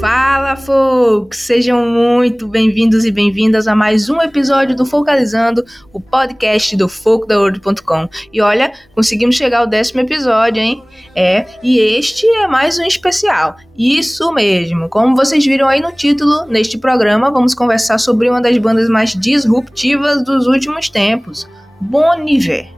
Fala, folks! Sejam muito bem-vindos e bem-vindas a mais um episódio do Focalizando, o podcast do FocoDaWorld.com. E olha, conseguimos chegar ao décimo episódio, hein? É, e este é mais um especial. Isso mesmo! Como vocês viram aí no título, neste programa vamos conversar sobre uma das bandas mais disruptivas dos últimos tempos, Bon Iver.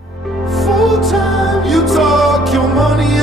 Full time, you talk your money.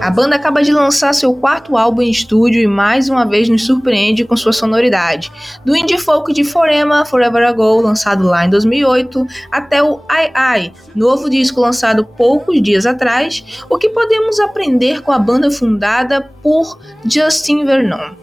A banda acaba de lançar seu quarto álbum em estúdio e mais uma vez nos surpreende com sua sonoridade. Do indie folk de Forema, Forever Ago, lançado lá em 2008, até o Ai Ai, novo disco lançado poucos dias atrás, o que podemos aprender com a banda fundada por Justin Vernon.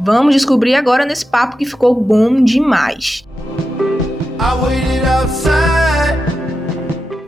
Vamos descobrir agora nesse papo que ficou bom demais.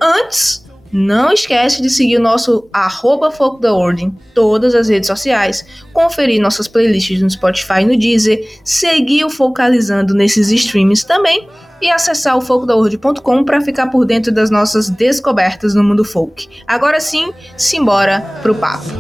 Antes, não esquece de seguir o nosso arroba Foco da Ordem em todas as redes sociais, conferir nossas playlists no Spotify e no Deezer, seguir o Focalizando nesses streams também e acessar o focodaorde.com para ficar por dentro das nossas descobertas no mundo folk. Agora sim, simbora pro papo.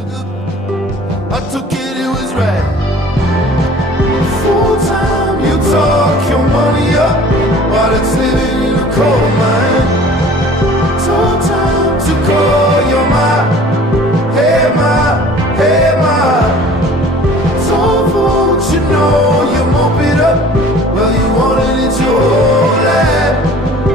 I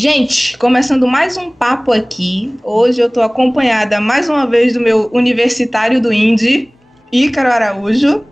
Gente, começando mais um papo aqui. Hoje eu tô acompanhada mais uma vez do meu universitário do Indie, Ícaro Araújo.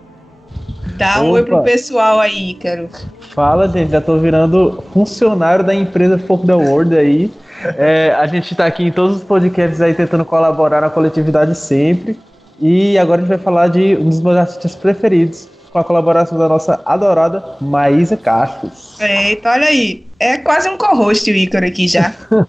Dá um oi pro pessoal aí, Ícaro. Fala, gente, já tô virando funcionário da empresa Folk the World aí. É, a gente tá aqui em todos os podcasts aí tentando colaborar na coletividade sempre. E agora a gente vai falar de um dos meus artistas preferidos, com a colaboração da nossa adorada Maísa Castros. Eita, olha aí. É quase um co-host o Ícaro aqui já.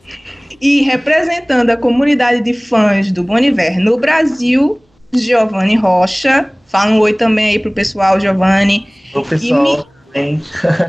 e representando a comunidade de fãs do Boniver no Brasil, Giovanni Rocha. Fala um oi também aí pro pessoal, Giovanni. O pessoal também.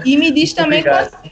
E me diz também quanto-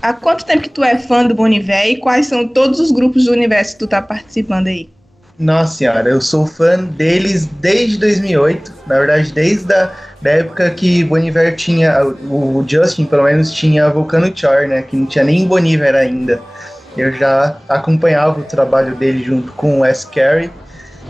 há quanto tempo que tu é fã do Boniver e quais são todos os grupos do universo que tu tá participando aí. Nossa senhora, eu sou fã deles desde 2008. Na verdade, desde a da época que Boniver tinha, o Justin pelo menos tinha Volcano Char, né? Que não tinha nem Boniver ainda. Eu já acompanhava o trabalho dele junto com o Wes Carey.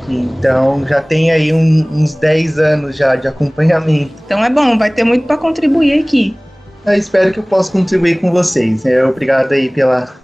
Então já tem aí um- uns 10 anos já de acompanhamento. Então é bom, vai ter muito pra contribuir aqui. Eu espero que eu possa contribuir com vocês. É, obrigado aí pela,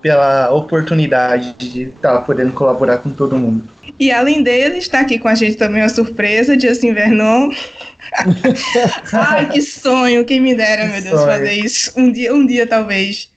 pela oportunidade de estar podendo colaborar com todo mundo. E além dele, está aqui com a gente também uma surpresa, Justin Vernon. Ai, que sonho, quem me dera, Que meu Deus, sonho. fazer isso. Um dia, um dia talvez.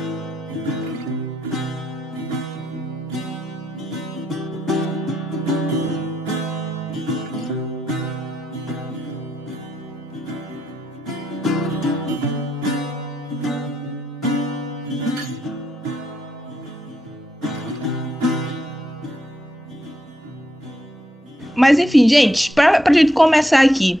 Mas enfim, gente, pra, pra gente começar aqui,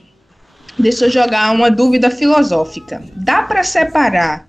deixa eu jogar uma dúvida filosófica. Dá pra separar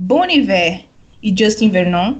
Bon Iver e Justin Vernon?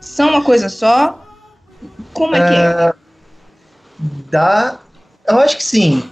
São uma coisa só? Como é que é? Ah, Dá. Eu acho que sim.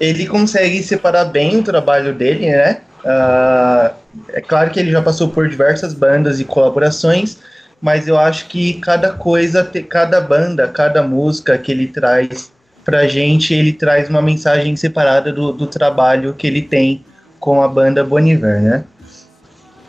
Ele consegue separar bem o trabalho dele, né? Ah, é claro que ele já passou por diversas bandas e colaborações, mas eu acho que cada coisa, cada banda, cada música que ele traz pra gente, ele traz uma mensagem separada do, do trabalho que ele tem com a banda Boniver, né?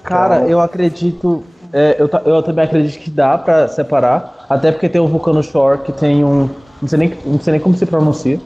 Cara, Então- eu acredito. é, eu, eu também acredito que dá pra separar. Até porque tem o Vulcano Shore, que tem um. Não sei nem, não sei nem como se pronuncia.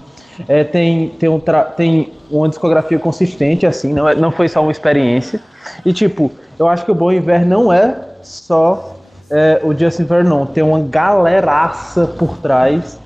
É, tem, tem, um tra- tem uma discografia consistente, assim, não, é- não foi só uma experiência. E, tipo, eu acho que o Bom Inverno não é só é, o Justin Vernon, tem uma galeraça por trás,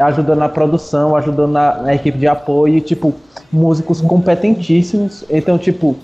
ajudando na produção, ajudando na, na equipe de apoio, e, tipo, músicos competentíssimos. Então, tipo,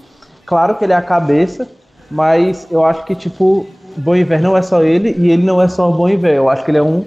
claro que ele é a cabeça, mas eu acho que, tipo, Bon Iver não é só ele e ele não é só o Bon Iver. Eu acho que ele é um,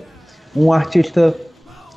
um artista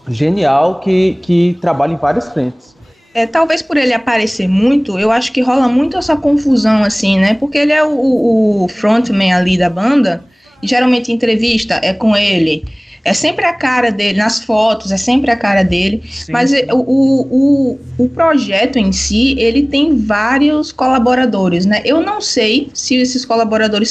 genial que, que trabalha em várias frentes. É, talvez por ele aparecer muito, eu acho que rola muito essa confusão, assim, né? Porque ele é o, o frontman ali da banda, e geralmente entrevista é com ele. É sempre a cara dele, nas fotos, é sempre a cara dele. Sim. Mas o, o, o projeto em si, ele tem vários colaboradores, né? Eu não sei se esses colaboradores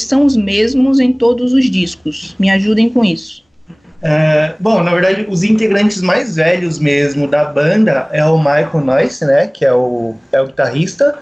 são os mesmos em todos os discos. Me ajudem com isso. É, bom, na verdade, os integrantes mais velhos mesmo da banda é o Michael Noyce, né? Que é o, é o guitarrista.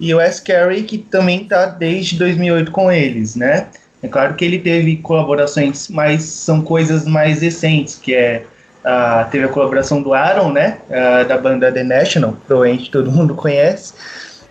E o S. Carey, que também tá desde 2008 com eles, né? É claro que ele teve colaborações, mas são coisas mais recentes, que é uh, teve a colaboração do Aaron, né, uh, da banda The National, provavelmente todo mundo conhece,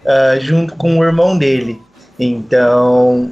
uh, junto com o irmão dele. Então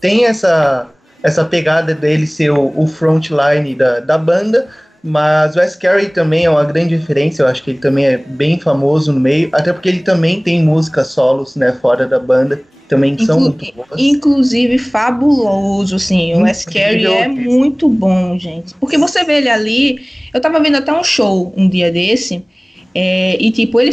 tem essa essa pegada dele ser o, o frontline da, da banda, mas o S. Carey também é uma grande referência, eu acho que ele também é bem famoso no meio, até porque ele também tem músicas solos, né, fora da banda também Inclu são muito boas. Inclusive, fabuloso, assim. O S. Carey é muito bom, gente. Porque você vê ele ali. Eu tava vendo até um show um dia desse. É, e tipo, ele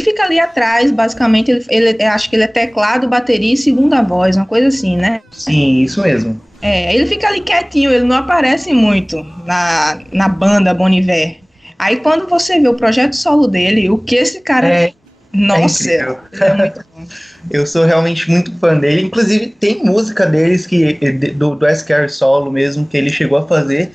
fica ali atrás, basicamente, ele, ele acho que ele é teclado, bateria e segunda voz, uma coisa assim, né? Sim, isso mesmo. É, ele fica ali quietinho, ele não aparece muito na, na banda Boniver. Aí quando você vê o projeto solo dele, o que esse cara. É, nossa, é, é muito bom. Eu sou realmente muito fã dele. Inclusive, tem música deles que do, do solo mesmo, que ele chegou a fazer,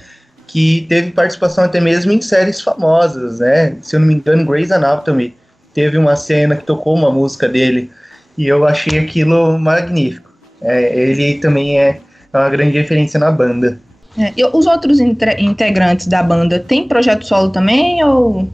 que teve participação até mesmo em séries famosas, né? Se eu não me engano, Grey's Anatomy teve uma cena que tocou uma música dele e eu achei aquilo magnífico. É, ele também é uma grande referência na banda. É, e os outros integrantes da banda têm projeto solo também ou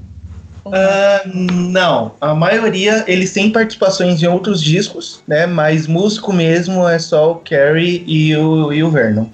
Uh, não, a maioria eles têm participações em outros discos, né? Mas músico mesmo é só o Carrie e o, e o Vernon.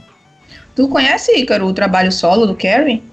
Tu conhece, Ícaro, o trabalho solo do Carrie?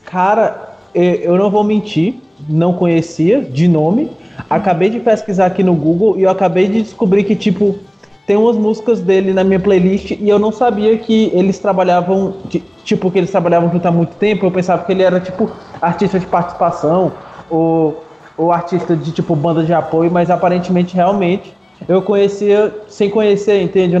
Cara, eu não vou mentir, não conhecia de nome. Acabei de pesquisar aqui no Google e eu acabei de descobrir que, tipo, tem umas músicas dele na minha playlist e eu não sabia que eles trabalhavam, tipo, que eles trabalhavam junto há muito tempo. Eu pensava que ele era, tipo, artista de participação ou, ou artista de tipo banda de apoio, mas aparentemente realmente eu conhecia sem conhecer, entende? Eu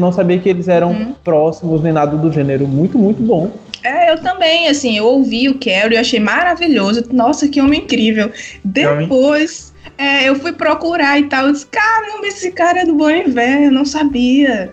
não sabia que eles eram uhum. próximos nem nada do gênero. Muito, muito bom. É, eu também, assim, eu ouvi o Carrie, eu achei maravilhoso. Nossa, que homem incrível. Depois, é, eu fui procurar e tal. Eu disse, caramba, esse cara é do Bon Iver, eu não sabia.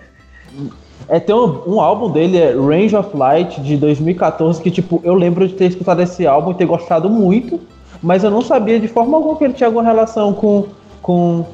É, tem um, um, álbum dele, é Range of Light, de 2014, que, tipo, eu lembro de ter escutado esse álbum e ter gostado muito mas eu não sabia de forma alguma que ele tinha alguma relação com, com,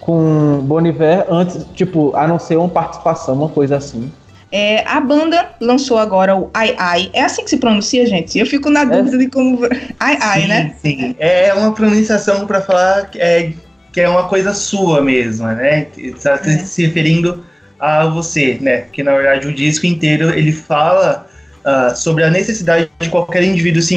com Boniver antes, tipo, a não ser uma participação, uma coisa assim. É, a banda lançou agora o Ai Ai. É assim que se pronuncia, gente? Eu fico na é. dúvida é. de como. Ai Ai, sim, né? Sim, é uma pronunciação para falar que é, que é uma coisa sua mesma, né? Está é. se referindo a você, né? Porque na verdade o disco inteiro ele fala uh, sobre a necessidade de qualquer indivíduo se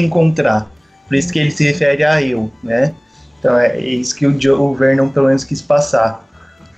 encontrar. Por isso que ele se refere a eu, né? Então é isso que o, Joe, o Vernon pelo menos quis passar.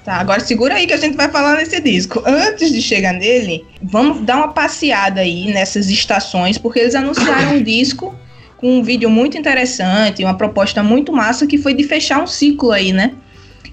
Tá, agora segura aí que a gente vai falar nesse disco. Antes de chegar nele, vamos dar uma passeada aí nessas estações, porque eles anunciaram um disco com um vídeo muito interessante, uma proposta muito massa que foi de fechar um ciclo aí, né?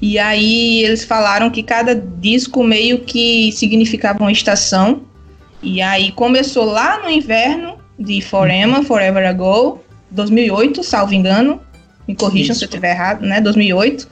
E aí eles falaram que cada disco meio que significava uma estação. E aí começou lá no inverno de Forever, Forever Ago, 2008, salvo engano. Me corrijam Isso. se eu estiver errado, né? 2008.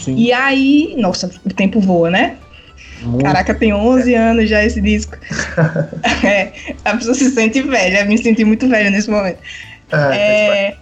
Sim. E aí, nossa, o tempo voa, né? Muito. Caraca, tem 11 anos já esse disco. é, a pessoa se sente velha, me senti muito velha nesse momento. Ah, é,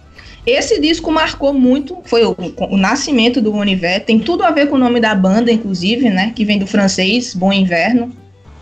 esse disco marcou muito, foi o, o, nascimento do Bon Iver, tem tudo a ver com o nome da banda, inclusive, né? Que vem do francês, Bom Inverno.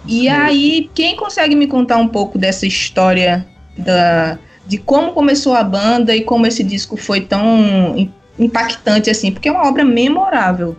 E Sim. aí, quem consegue me contar um pouco dessa história da, de como começou a banda e como esse disco foi tão impactante assim, porque é uma obra memorável.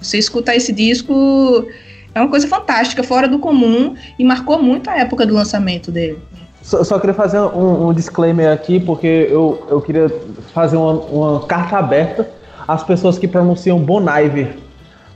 Você escutar esse disco é uma coisa fantástica, fora do comum e marcou muito a época do lançamento dele. Só, só queria fazer um, um, disclaimer aqui, porque eu, eu queria fazer uma, uma carta aberta às pessoas que pronunciam Bon Iver.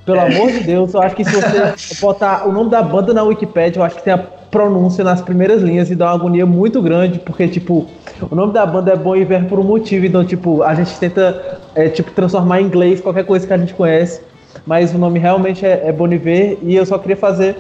Pelo amor de Deus, eu acho que se você botar o nome da banda na Wikipedia, eu acho que tem a pronúncia nas primeiras linhas e dá uma agonia muito grande, porque, tipo, o nome da banda é Bom Iver por um motivo, então, tipo, a gente tenta, é, tipo, transformar em inglês qualquer coisa que a gente conhece, mas o nome realmente é, é Bon Iver, e eu só queria fazer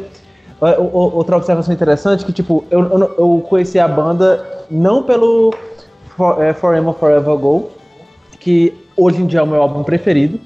é, outra observação interessante, que, tipo, eu, eu, eu conheci a banda não pelo For, é, Forever Forever Ago, que hoje em dia é o meu álbum preferido,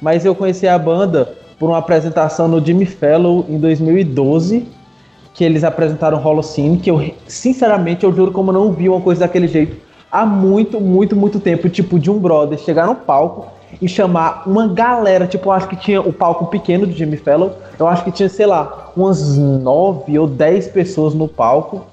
mas eu conheci a banda por uma apresentação no Jimmy Fellow em 2012, que eles apresentaram Holocene, que eu, sinceramente, eu juro como eu não vi uma coisa daquele jeito há muito, muito, muito tempo, tipo, de um brother chegar no palco e chamar uma galera, tipo, eu acho que tinha o palco pequeno do Jimmy Fellow, eu acho que tinha, sei lá, umas nove ou dez pessoas no palco,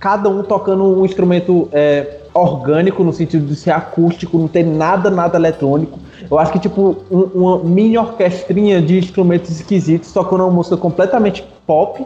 cada um tocando um instrumento é, orgânico, no sentido de ser acústico, não ter nada, nada eletrônico. Eu acho que, tipo, um, uma mini orquestrinha de instrumentos esquisitos, tocando uma música completamente pop,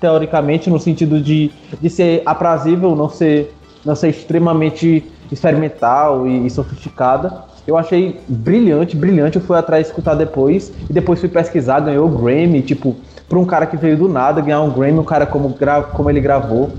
teoricamente, no sentido de, de ser aprazível, não ser, não ser extremamente experimental e, e sofisticada. Eu achei brilhante, brilhante. Eu fui atrás escutar depois. E depois fui pesquisar, ganhou o Grammy, tipo, para um cara que veio do nada ganhar um Grammy, um cara como, como ele gravou.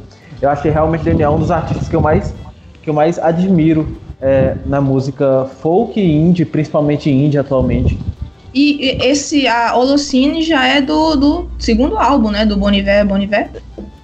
Eu achei realmente Daniel um dos artistas que eu mais que eu mais admiro é, na música folk e indie, principalmente indie atualmente. E esse, a Holocene já é do, do segundo álbum, né? Do Boniver, Boniver?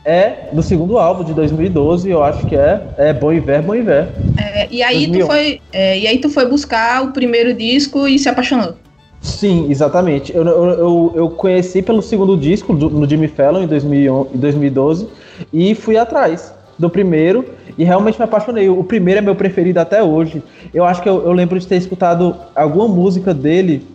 É, do segundo álbum de 2012, eu acho que é. É Boniver, Boniver. É, e, aí tu foi, é, e aí tu foi buscar o primeiro disco e se apaixonou. Sim, exatamente. Eu, eu, eu, conheci pelo segundo disco, do, no Jimmy Fallon, em 2012, e fui atrás do primeiro e realmente me apaixonei. O primeiro é meu preferido até hoje. Eu acho que eu, eu lembro de ter escutado alguma música dele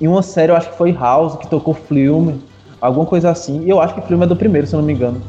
em uma série, eu acho que foi House, que tocou Flume, alguma coisa assim. E eu acho que Flume é do primeiro, se eu não me engano.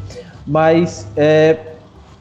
Mas é,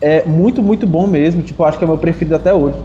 é muito, muito bom mesmo. Tipo, eu acho que é meu preferido até hoje.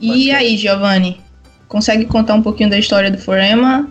E aí, Giovanni? Consegue contar um pouquinho da história do Forema?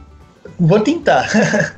Vou tentar.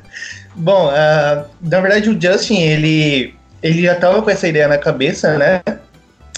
bom, uh, na verdade o Justin, ele ele já tava com essa ideia na cabeça, né?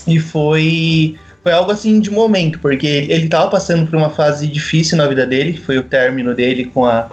E foi foi algo assim de momento, porque ele tava passando por uma fase difícil na vida dele, foi o término dele com a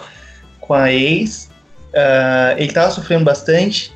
com a ex. Uh, ele tava sofrendo bastante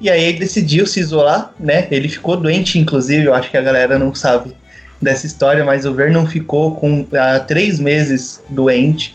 e aí ele decidiu se isolar, né? Ele ficou doente, inclusive, eu acho que a galera não sabe dessa história, mas o Vernon ficou com há três meses doente.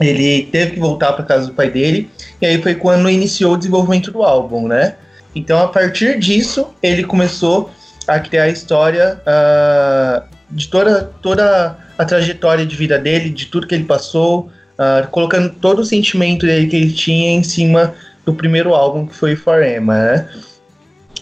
Ele teve que voltar para casa do pai dele e aí foi quando iniciou o desenvolvimento do álbum, né? Então, a partir disso, ele começou a criar a história uh, de toda, toda a trajetória de vida dele, de tudo que ele passou, uh, colocando todo o sentimento dele que ele tinha em cima do primeiro álbum, que foi Forema, né?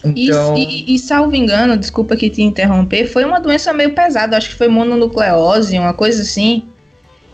Então... E, e, e, salvo engano, desculpa que te interromper, foi uma doença meio pesada, acho que foi mononucleose, uma coisa assim.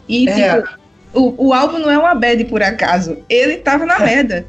E é. tipo, o, o álbum não é uma bad por acaso, ele tava na merda.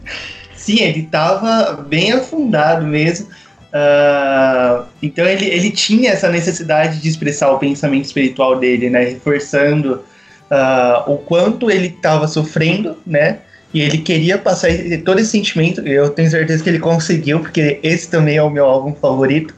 Sim, ele estava bem afundado mesmo. Uh, então ele, ele tinha essa necessidade de expressar o pensamento espiritual dele, né? Reforçando uh, o quanto ele estava sofrendo, né? E ele queria passar todo esse sentimento. Eu tenho certeza que ele conseguiu, porque esse também é o meu álbum favorito,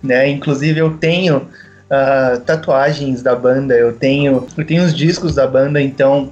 né? Inclusive eu tenho uh, tatuagens da banda, eu tenho, eu tenho os discos da banda. Então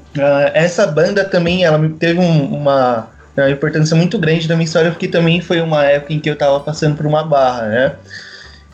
essa banda também ela teve um, uma é uma importância muito grande da minha história, porque também foi uma época em que eu estava passando por uma barra, né?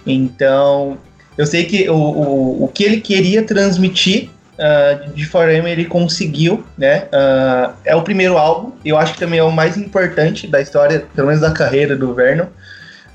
Então, eu sei que o, o, o que ele queria transmitir uh, de Forever ele conseguiu, né? Uh, é o primeiro álbum, eu acho que também é o mais importante da história, pelo menos da carreira do Vernon.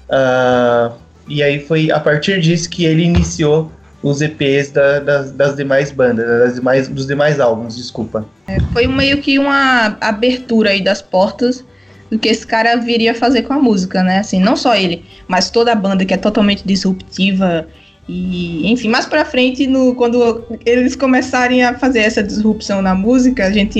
Uh, e aí foi a partir disso que ele iniciou os EPs da, das, das, demais bandas, das demais, dos demais álbuns, desculpa. É, foi meio que uma abertura aí das portas do que esse cara viria fazer com a música, né? Assim, não só ele, mas toda a banda que é totalmente disruptiva e, enfim, mais pra frente, no, quando eles começarem a fazer essa disrupção na música, a gente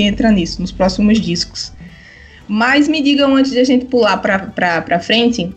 entra nisso, nos próximos discos. Mas me digam antes de a gente pular pra frente,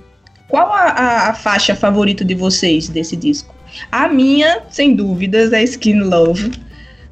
qual a, a, a faixa favorita de vocês desse disco? A minha, sem dúvidas, é Skin Love.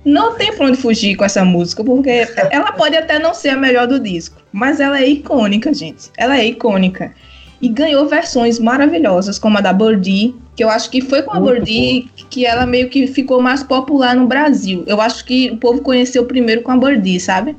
Não tem pra onde fugir com essa música, porque ela pode até não ser a melhor do disco, mas ela é icônica, gente. Ela é icônica. E ganhou versões maravilhosas, como a da Birdie, que eu acho que foi com a Birdie que ela meio que ficou mais popular no Brasil. Eu acho que o povo conheceu primeiro com a Birdie, sabe?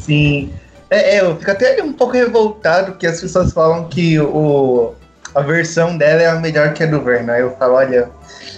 Sim. É, é, eu fico até um pouco revoltado que as pessoas falam que o, a versão dela é a melhor que a do Vernon. Aí eu falo, olha.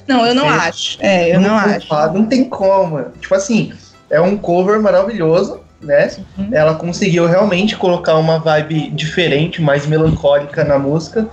Não, eu não acho. É, eu não, acho. falo, Não tem como. Tipo assim, é um cover maravilhoso, né? Uhum. Ela conseguiu realmente colocar uma vibe diferente, mais melancólica na música,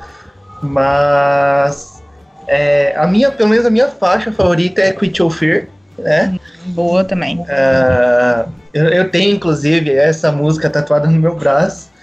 mas é, a minha, pelo menos a minha faixa favorita é Quit Your Fear, né? Boa também. Ah, eu, eu tenho, inclusive, essa música tatuada no meu braço.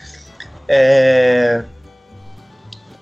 É,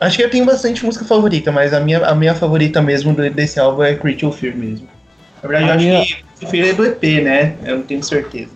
Acho que eu tenho bastante música favorita, mas a minha, a minha favorita mesmo desse álbum é Creature Fear mesmo. Na verdade, A eu acho minha- que Creature of Fear é do EP, né? Eu não tenho certeza.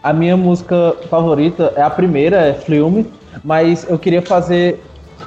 A minha música favorita é a primeira, é Flume, mas eu queria fazer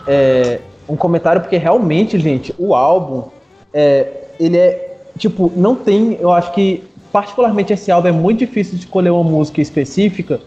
é, um comentário porque realmente, gente, o álbum, é, ele é, tipo, não tem, eu acho que particularmente esse álbum é muito difícil de escolher uma música específica,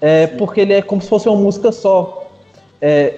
é, porque ele é como se fosse uma música só. É,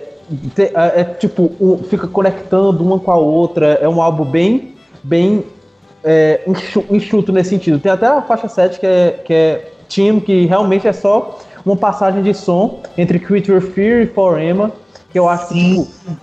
é, é, tipo, um- fica conectando uma com a outra, é um álbum bem, bem é, enxu- enxuto nesse sentido. Tem até a faixa 7 que é, que é Team, que realmente é só uma passagem de som entre Creature Fear e Forema, que eu acho que Sim. tipo,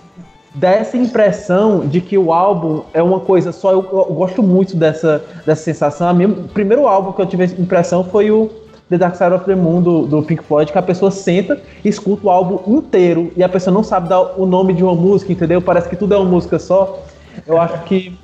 dá essa impressão de que o álbum é uma coisa só. Eu, eu gosto muito dessa, dessa sensação. O primeiro álbum que eu tive essa impressão foi o The Dark Side of the Moon do, do Pink Floyd, que a pessoa senta e escuta o álbum inteiro e a pessoa não sabe dar o nome de uma música, entendeu? Parece que tudo é uma música só. Eu acho que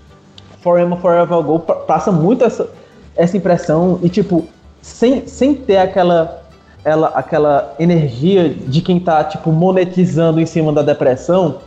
Forever Forever Go pa- passa muito essa, essa impressão e tipo sem, sem ter aquela ela, aquela energia de quem tá tipo monetizando em cima da depressão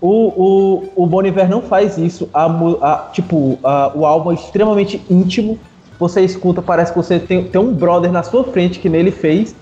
o, o, o não faz isso a, a- tipo a- o álbum é extremamente íntimo você escuta parece que você tem, tem um brother na sua frente que nele fez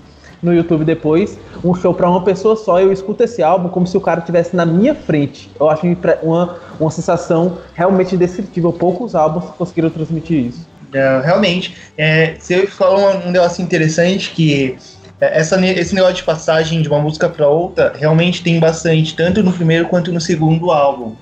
no YouTube depois, um show pra uma pessoa só, eu escuto esse álbum como se o cara estivesse na minha frente. Eu acho uma, uma sensação realmente indescritível. Poucos álbuns conseguiram transmitir isso. É, realmente, é, você falou um, negócio interessante que é, essa, esse negócio de passagem de uma música para outra realmente tem bastante, tanto no primeiro quanto no segundo álbum.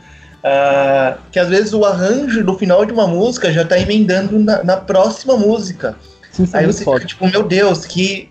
Ah, que às vezes o arranjo do final de uma música já tá emendando na, na próxima música. Sim, Aí você fica tipo, meu Deus, que.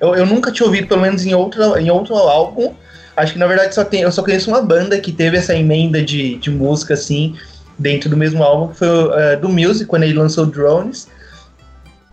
Eu, eu nunca tinha ouvido, pelo menos em outro, em outro álbum. Acho que na verdade só tem, eu só conheço uma banda que teve essa emenda de, de música assim, dentro do mesmo álbum, que foi uh, do Music, quando ele lançou Drones.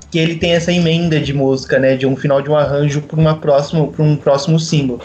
Que ele tem essa emenda de música, né? De um final de um arranjo para uma próxima, pra um próximo símbolo.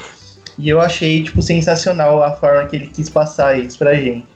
E eu achei, tipo, sensacional a forma que ele quis passar isso pra gente.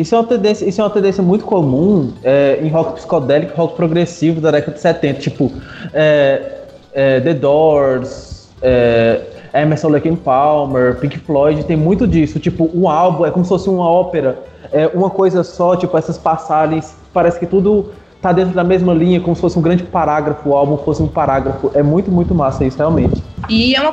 Isso é uma tendência, isso é uma tendência muito comum é, em rock psicodélico, rock progressivo da década de 70, tipo é, é, The Doors, é, Emerson Lake and Palmer, Pink Floyd, tem muito disso. Tipo, um álbum é como se fosse uma ópera, é uma coisa só, tipo essas passagens, parece que tudo tá dentro da mesma linha, como se fosse um grande parágrafo, o álbum fosse um parágrafo. É muito, muito massa isso, realmente. E é uma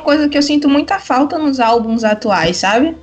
coisa que eu sinto muita falta nos álbuns atuais, sabe?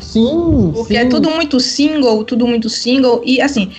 Sim, Porque sim. é tudo muito single, tudo muito single. E assim,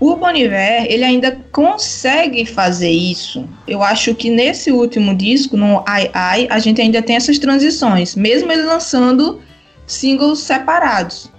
o Bon Iver, ele ainda consegue fazer isso. Eu acho que nesse último disco, no Ai Ai, a gente ainda tem essas transições. Mesmo ele lançando singles separados.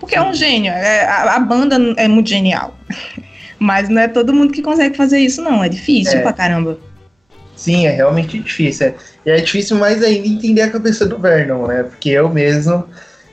Porque é um gênio. é- a, a banda é muito genial. Mas não é todo mundo que consegue fazer isso, não. É difícil É. pra caramba. Sim, é realmente difícil. é. E é difícil mais ainda entender a cabeça do Vernon, né? Porque eu mesmo,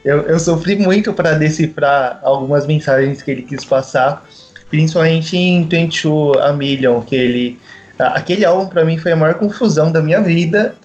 eu, eu sofri muito para decifrar algumas mensagens que ele quis passar, principalmente em 22 A Million, que ele... Aquele álbum para mim foi a maior confusão da minha vida.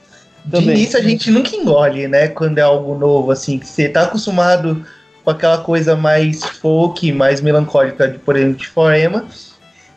De Também. início a gente nunca engole, né? Quando é algo novo, assim, que você tá acostumado com aquela coisa mais folk, mais melancólica, de, por exemplo, de Foema.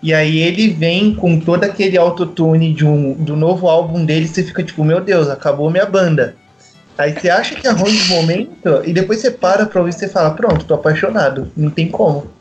E aí ele vem com todo aquele autotune de um, do novo álbum dele, você fica tipo, meu Deus, acabou minha banda. Aí você acha que é ruim de momento, e depois você para pra ouvir e você fala, pronto, tô apaixonado, não tem como.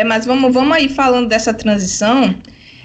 É, mas vamos, vamos aí falando dessa transição.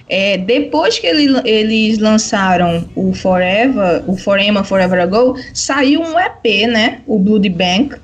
É, depois que ele, eles lançaram o Forever, o Forever Forever Ago, saiu um EP, né? O Blood Bank.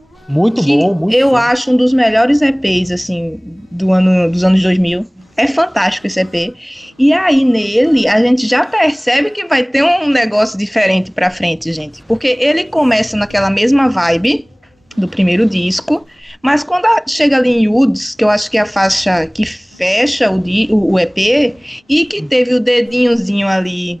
Muito bom, muito eu bom. acho um dos melhores EPs, assim, do ano, dos anos 2000. É fantástico esse EP. E aí, nele, a gente já percebe que vai ter um negócio diferente pra frente, gente. Porque ele começa naquela mesma vibe do primeiro disco, mas quando a- chega ali em Woods, que eu acho que é a faixa que fecha o, di- o, o EP, e que teve o dedinhozinho ali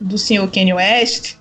do senhor Kanye West,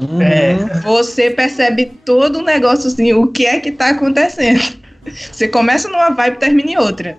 Uhum. É. você percebe todo o negócio assim, o que é que tá acontecendo. Você começa numa vibe e termina em outra.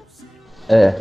É.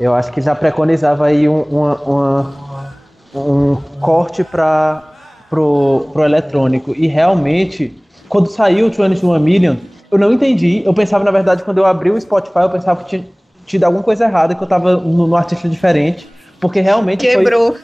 Eu acho que já preconizava aí um, uma- uma- um corte para pro, pro eletrônico. E realmente, quando saiu o 21 Million, eu não entendi. Eu pensava, na verdade, quando eu abri o Spotify, eu pensava que tinha tido alguma coisa errada, que eu tava no, no artista diferente. Porque realmente foi, Quebrou.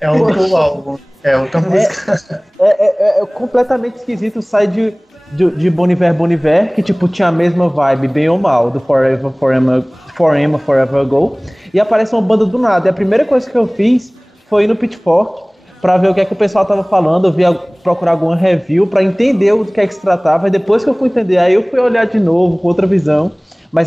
É outro álbum. É outra música. é, é- é completamente esquisito. Sai de, de, de Boniver Boniver, que tipo tinha a mesma vibe, bem ou mal, do Forever, Forever, Forever, Forever Ago. E aparece uma banda do nada. E a primeira coisa que eu fiz foi ir no Pitchfork pra ver o que é que o pessoal tava falando, eu vi a- procurar alguma review pra entender o que é que se tratava. E depois que eu fui entender, aí eu fui olhar de novo com outra visão. Mas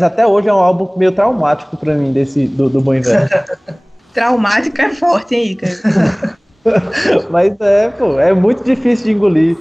até hoje é um álbum meio traumático pra mim desse do, do Bon Iver. Traumático é forte, hein, Ica? Mas é, pô, é muito difícil de engolir.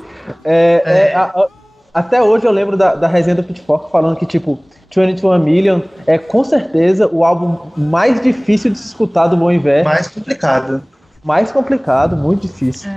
É, É. é, a- a- até hoje eu lembro da, da resenha do Pitchfork falando que, tipo, 21 Million é com certeza o álbum mais difícil de se escutar do Bon Iver. Mais complicado. Mais complicado, muito difícil.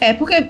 É, porque,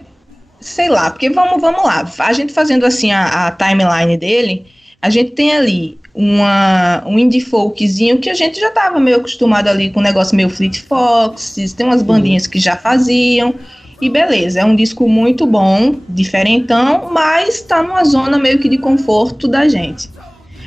sei lá, porque vamos, vamos lá. A gente fazendo assim a, a timeline dele, a gente tem ali uma, um indie folkzinho que a gente já tava meio acostumado ali com um negócio meio Fleet Foxes, tem umas bandinhas que já faziam. E beleza, é um disco muito bom, diferentão, mas tá numa zona meio que de conforto da gente.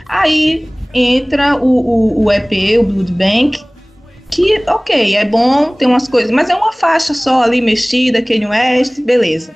Aí entra o, o, o EP, o Blood Bank, que, ok, é bom, tem umas coisas, mas é uma faixa só ali mexida, Kanye West, beleza.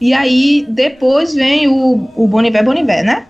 E aí, depois vem o, o Boniver Boniver, né?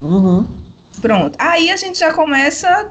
Uhum. Pronto. Aí a gente já começa,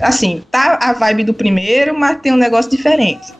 assim, tá a vibe do primeiro, mas tem um negócio diferente.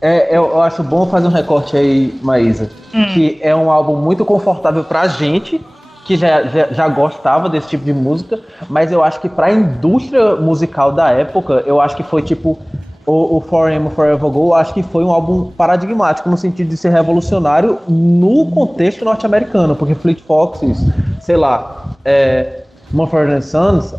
É, eu, eu acho bom fazer um recorte aí, Maísa, Hum. que é um álbum muito confortável pra gente, que já, já, já gostava desse tipo de música, mas eu acho que pra indústria musical da época, eu acho que foi tipo o, o Forever Forever Go, eu acho que foi um álbum paradigmático no sentido de ser revolucionário no contexto norte-americano, porque Fleet Foxes, sei lá, é, Mumford Sons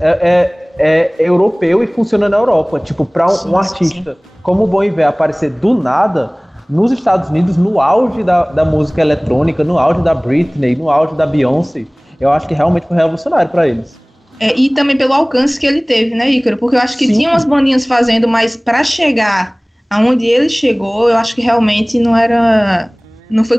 é, é, é europeu e funciona na Europa. Tipo, pra um, Sim, um sim, artista como o Bon Iver aparecer do nada nos Estados Unidos, no auge da, da música eletrônica, no auge da Britney, no auge da Beyoncé, eu acho que realmente foi revolucionário pra eles. É, e também pelo alcance que ele teve, né, Ícaro? Porque eu acho que Sim. tinha umas bandinhas fazendo, mas pra chegar aonde ele chegou, eu acho que realmente não era. Não foi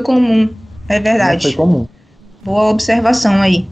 comum. É Não verdade. foi comum. Boa observação aí.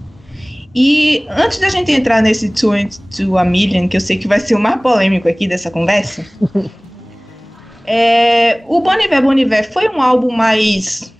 E antes da gente entrar nesse Two to a Million, que eu sei que vai ser o mais polêmico aqui dessa conversa, é, o Boniver Boniver foi um álbum mais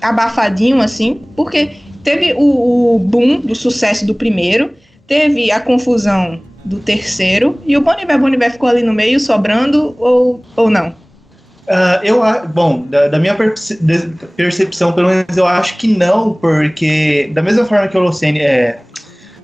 abafadinho, assim, porque teve o, o boom do sucesso do primeiro, teve a confusão do terceiro, e o Boniver Boniver ficou ali no meio, sobrando, ou, ou não? Ah, eu, bom, da, da minha percepção, pelo menos eu acho que não, porque da mesma forma que o Holocene é.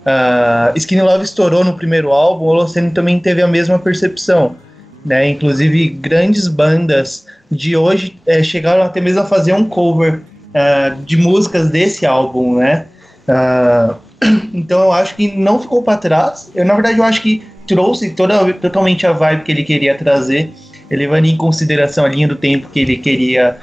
ah, Skinny Love estourou no primeiro álbum, o Holocene também teve a mesma percepção. Né? Inclusive, grandes bandas de hoje eh, chegaram até mesmo a fazer um cover ah, de músicas desse álbum, né? Ah, então eu acho que não ficou para trás. Eu, na verdade, eu acho que trouxe toda, totalmente a vibe que ele queria trazer levando em consideração a linha do tempo que ele queria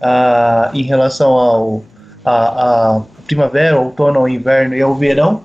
ah, em relação ao a, a primavera, outono, ao inverno e ao verão,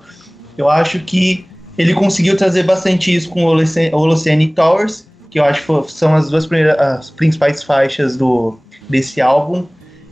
eu acho que ele conseguiu trazer bastante isso com o Holocene Towers, que eu acho que são as duas primeiras, as principais faixas do, desse álbum.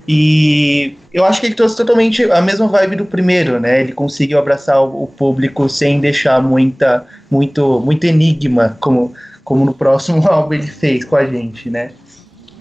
E eu acho que ele trouxe totalmente a mesma vibe do primeiro, né? Ele conseguiu abraçar o, o público sem deixar muita, muito, muito enigma, como, como no próximo álbum ele fez com a gente, né?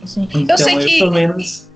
Assim, Então, eu sei que pelo menos.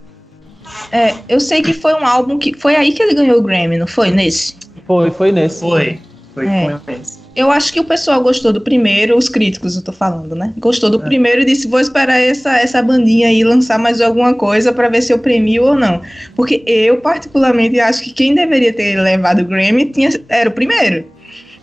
é, eu sei que foi um álbum que foi aí que ele ganhou o Grammy, não foi nesse? Foi, foi nesse. Foi. Foi É. com esse. Eu acho que o pessoal gostou do primeiro, os críticos eu tô falando, né? Gostou do é. primeiro e disse: vou esperar essa, essa bandinha aí lançar mais alguma coisa para ver se eu premio ou não. Porque eu, particularmente, acho que quem deveria ter levado o Grammy tinha, era o primeiro.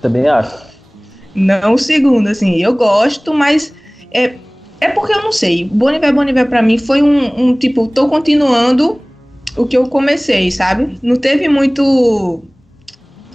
Também acho. Não o segundo, assim. Eu gosto, mas é, é porque eu não sei. Boniver Boniver pra mim foi um, um tipo, tô continuando o que eu comecei, sabe? Não teve muito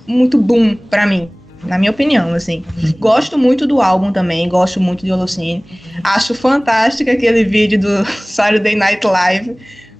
muito boom pra mim, na minha opinião, assim. Gosto muito do álbum também, gosto muito de Holocene. Acho fantástico aquele vídeo do Saturday Night Live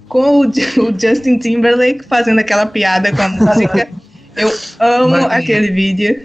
com o, o Justin Timberlake fazendo aquela piada com a música. Eu amo aquele vídeo.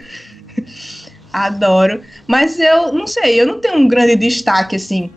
Adoro. Mas eu não sei, eu não tenho um grande destaque, assim.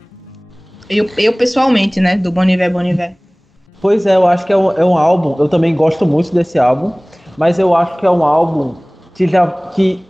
Eu, eu pessoalmente, né? Do Boniver Boniver. Pois é, eu acho que é um, é um álbum. Eu também gosto muito desse álbum. Mas eu acho que é um álbum que já. que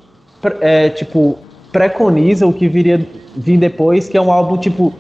é, tipo, preconiza o que viria vir depois, que é um álbum, tipo.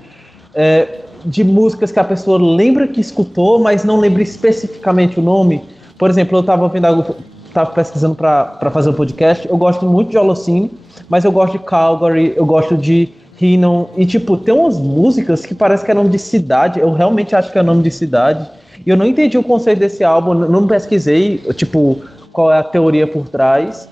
É, de músicas que a pessoa lembra que escutou, mas não lembra especificamente o nome. Por exemplo, eu estava vendo algo, tava pesquisando para fazer o um podcast. Eu gosto muito de Holocene, mas eu gosto de Calgary, eu gosto de Rhinon. E, tipo, tem umas músicas que parece que é nome de cidade. Eu realmente acho que é nome de cidade. E eu não entendi o conceito desse álbum, não pesquisei, tipo, qual é a teoria por trás.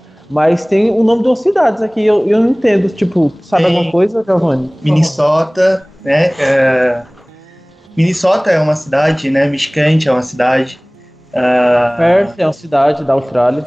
Mas tem o nome de umas cidades aqui, eu, eu não entendo. Tipo, sabe tem alguma coisa, Giovanni? Minnesota, né? É... Minnesota é uma cidade, né? Michigan é uma cidade. Uh... Perth é uma cidade da Austrália.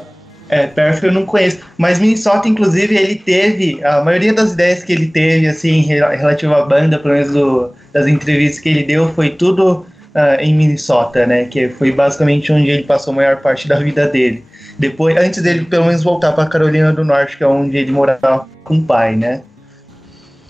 É, Perth eu não conheço. Mas Minnesota, inclusive, ele teve. A maioria das ideias que ele teve, assim, relativo à banda, pelo menos do, das entrevistas que ele deu, foi tudo uh, em Minnesota, né? Que foi basicamente onde ele passou a maior parte da vida dele. Depois, antes dele pelo menos voltar para Carolina do Norte, que é onde ele morava com o pai, né?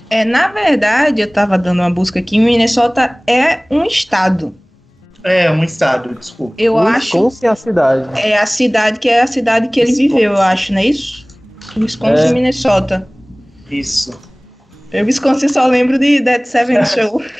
É, na verdade, eu estava dando uma busca aqui, Minnesota é um estado. É, um estado, desculpa. Eu Wisconsin acho. é a cidade. É a cidade que é a cidade que ele Wisconsin. viveu, eu acho, não é isso? Wisconsin, é. Minnesota. Isso. Eu Wisconsin só lembro de Dead Seven Show.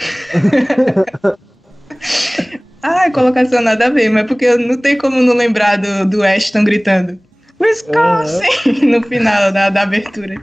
Ai, colocação nada a ver, mas porque não tem como não lembrar do, do Ashton gritando Wisconsin uhum. no final da, da abertura.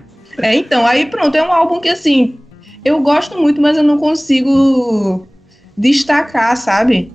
É, então, aí pronto, é um álbum que assim, eu gosto muito, mas eu não consigo destacar, sabe?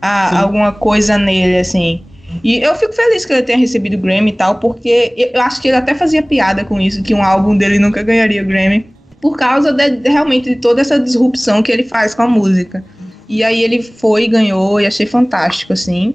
A, alguma coisa nele, assim. E eu fico feliz que ele tenha recebido o Grammy e tal, porque eu acho que ele até fazia piada com isso, que um álbum dele nunca ganharia o Grammy, por causa de, realmente de toda essa disrupção que ele faz com a música. E aí ele foi ganhou, e achei fantástico, assim.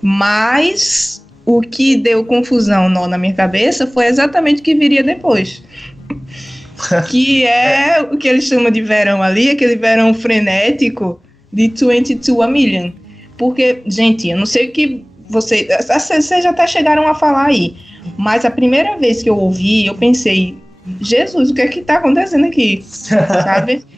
Mas o que deu confusão nó na minha cabeça foi exatamente o que viria depois. que é o que eles chamam de verão ali, aquele verão frenético de 22 a Million. Porque, gente, eu não sei o que você, vocês até chegaram a falar aí, mas a primeira vez que eu ouvi, eu pensei, Jesus, o que é que tá acontecendo aqui? Sabe?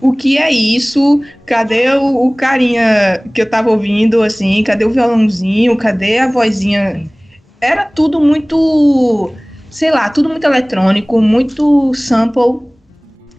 O que é isso? Cadê o, o, carinha que eu tava ouvindo, assim? Cadê o violãozinho? Cadê a vozinha? Era tudo muito, sei lá, tudo muito eletrônico, muito sample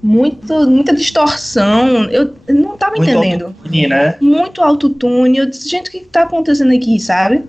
muito, muita distorção. Eu não tava muito entendendo. Autotune, né? Muito autotune. Eu disse, gente, o que, que tá acontecendo aqui, sabe?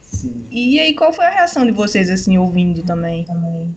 Sim. E aí, qual foi a reação de vocês, assim, ouvindo também? também?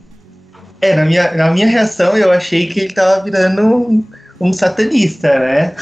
É, na minha, na minha reação, eu achei que ele tava virando um, satanista, né?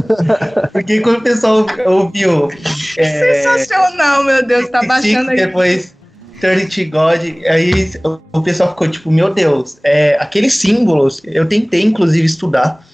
Porque quando o pessoal ouviu. É, Sensacional, meu Deus, tá baixando aí. Depois Eternity God, aí o pessoal ficou tipo, meu Deus, é, aqueles símbolos, eu tentei inclusive estudar,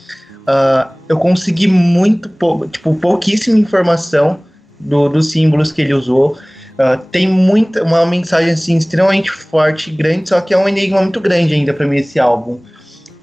uh, eu consegui muito, tipo, pouquíssima informação do, dos símbolos que ele usou. Uh, tem muita, uma mensagem assim extremamente forte, grande, só que é um enigma muito grande ainda para mim esse álbum.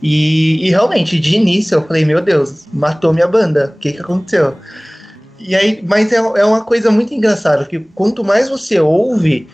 E, e, realmente, de início, eu falei, meu Deus, matou minha banda, o que, que aconteceu? E aí, mas é, é uma coisa muito engraçada, que quanto mais você ouve,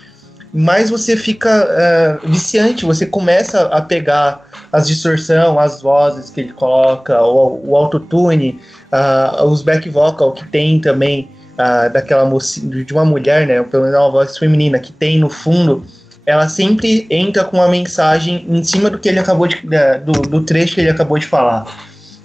mais você fica uh, viciante, você começa a pegar as distorção, as vozes que ele coloca, o, o autotune, uh, os back vocal que tem também uh, daquela de uma mulher, né, pelo menos uma voz feminina que tem no fundo, ela sempre entra com uma mensagem em cima do que ele acabou de, do, do trecho que ele acabou de falar.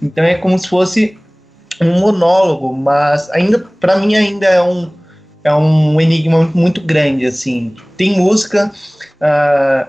Então é como se fosse um monólogo, mas ainda para mim ainda é um é um enigma muito grande, assim. Tem música uh,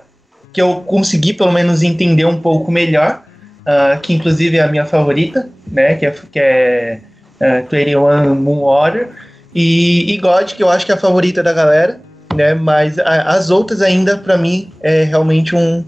que eu consegui pelo menos entender um pouco melhor, uh, que inclusive é a minha favorita, né? Que é, que é uh, 21 Moon Water. E, e God, que eu acho que é a favorita da galera, né? Mas a, as outras ainda, para mim, é realmente um,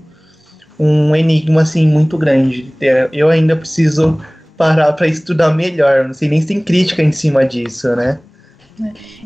um enigma, assim, muito grande. É, eu ainda preciso parar para estudar melhor. Não sei nem se tem crítica em cima disso, né?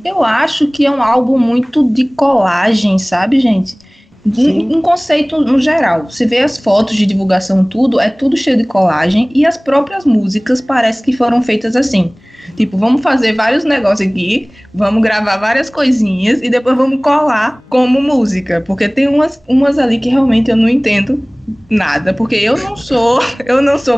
Eu acho que é um álbum muito de colagem, sabe, gente? Um, um, conceito no geral. Se vê as fotos de divulgação, tudo, é tudo cheio de colagem e as próprias músicas parece que foram feitas assim. Tipo, vamos fazer vários negócios aqui, vamos gravar várias coisinhas e depois vamos colar como música. Porque tem umas, umas ali que realmente eu não entendo nada, porque eu não sou, eu não sou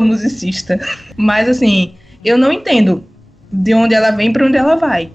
musicista. Mas assim, eu não entendo de onde ela vem para onde ela vai.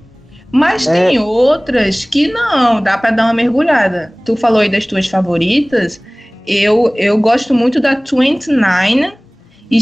Mas é. tem outras que não, dá para dar uma mergulhada. Tu falou aí das tuas favoritas. Eu, eu gosto muito da 29. E,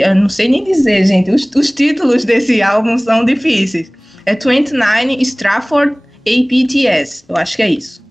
eu não sei nem dizer, gente. Os, os títulos desse álbum são difíceis. É 29 Stratford APTS. Eu acho que é isso.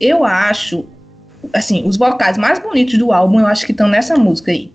Eu acho, assim, os vocais mais bonitos do álbum, eu acho que estão nessa música aí.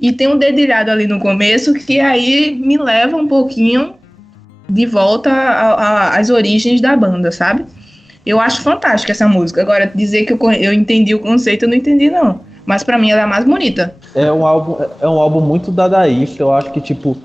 E tem um dedilhado ali no começo que aí me leva um pouquinho de volta às origens da banda, sabe? Eu acho fantástica essa música. Agora, dizer que eu, eu entendi o conceito, eu não entendi, não. Mas para mim ela é a mais bonita. É um álbum, é um álbum muito dadaísta. Eu acho que, tipo,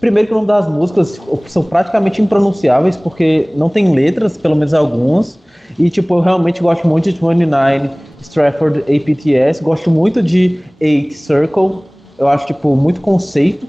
primeiro que o nome das músicas são praticamente impronunciáveis, porque não tem letras, pelo menos algumas. E, tipo, eu realmente gosto muito de 29 Stratford APTS. Gosto muito de Eight Circle. Eu acho, tipo, muito conceito.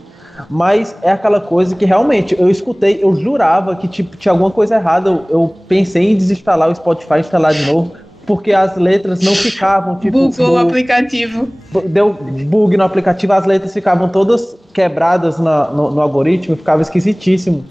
Mas é aquela coisa que realmente eu escutei, eu jurava que tipo, tinha alguma coisa errada. Eu, eu pensei em desinstalar o Spotify, instalar de novo, porque as letras não ficavam tipo. Bugou o aplicativo. Deu bug no aplicativo, as letras ficavam todas quebradas na, no, no algoritmo, ficava esquisitíssimo.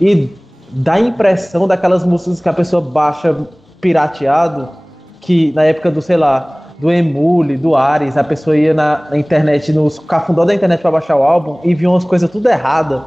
E dá a impressão daquelas músicas que a pessoa baixa pirateado, que na época do, sei lá, do Emule, do Ares, a pessoa ia na, na internet, nos cafundó da internet para baixar o álbum e via umas coisas tudo errada,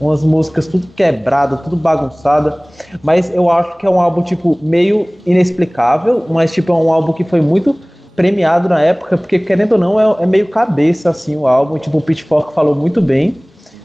umas músicas tudo quebrada, tudo bagunçada. Mas eu acho que é um álbum tipo meio inexplicável, mas tipo é um álbum que foi muito premiado na época, porque querendo ou não é, é meio cabeça assim o álbum, tipo o Pitchfork falou muito bem.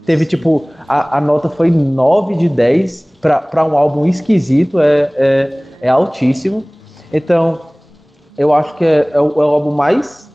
Teve tipo a, a nota foi 9 de 10 para um álbum esquisito, é, é, é altíssimo. Então, eu acho que é, é, o, é o álbum mais,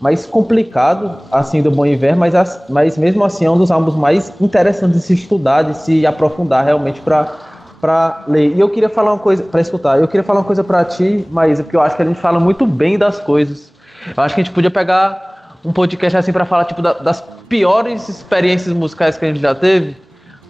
mais complicado assim do Bom Iver, mas, as, mas mesmo assim é um dos álbuns mais interessantes de se estudar, de se aprofundar realmente para para ler. E eu queria falar uma coisa para escutar. Eu queria falar uma coisa para ti, Maísa, porque eu acho que a gente fala muito bem das coisas. Eu acho que a gente podia pegar um podcast assim para falar tipo da, das piores experiências musicais que a gente já teve,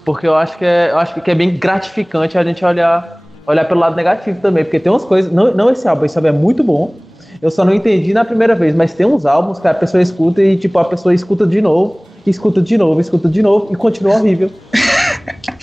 porque eu acho que é, eu acho que é bem gratificante a gente olhar olhar pelo lado negativo também, porque tem umas coisas. Não, não esse álbum, esse álbum é muito bom. Eu só não entendi na primeira vez, mas tem uns álbuns que a pessoa escuta e, tipo, a pessoa escuta de novo, escuta de novo, escuta de novo e continua horrível.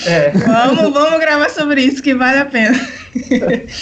É. Vamos, vamos gravar sobre isso, que vale a pena.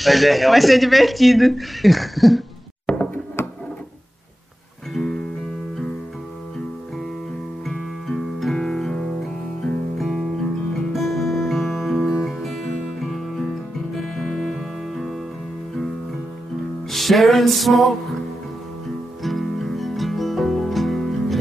Mas é. Vai ser divertido. Sharing smoke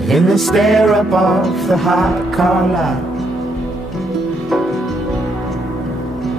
in the stare up of the hot car lot.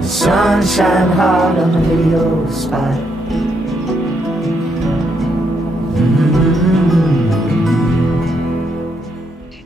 The sun shine hard on the video spot.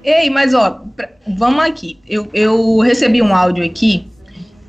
Ei, mas ó, pra, vamos aqui. Eu, eu recebi um áudio aqui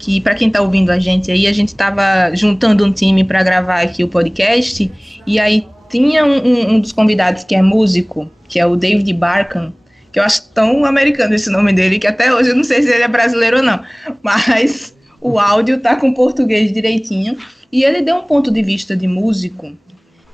que para quem está ouvindo a gente aí, a gente estava juntando um time para gravar aqui o podcast, e aí tinha um, um, dos convidados que é músico, que é o David Barkan, que eu acho tão americano esse nome dele, que até hoje eu não sei se ele é brasileiro ou não, mas o áudio tá com português direitinho, e ele deu um ponto de vista de músico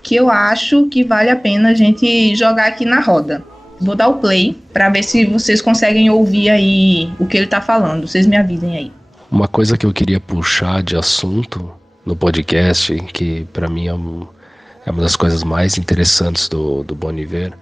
que eu acho que vale a pena a gente jogar aqui na roda. Vou dar o play para ver se vocês conseguem ouvir aí o que ele tá falando. Vocês me avisem aí. Uma coisa que eu queria puxar de assunto no podcast, que para mim é, um, é, uma das coisas mais interessantes do, do Bon Iver,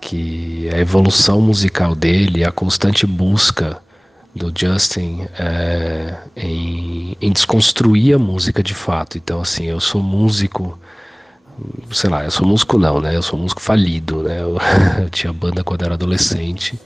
que é a evolução musical dele, a constante busca do Justin é, em, em, desconstruir a música de fato. Então, assim, eu sou músico sei lá, eu sou músico não, né? Eu sou músico falido, né? Eu, eu tinha banda quando era adolescente.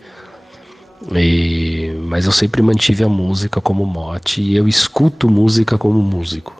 E, mas eu sempre mantive a música como mote e eu escuto música como músico.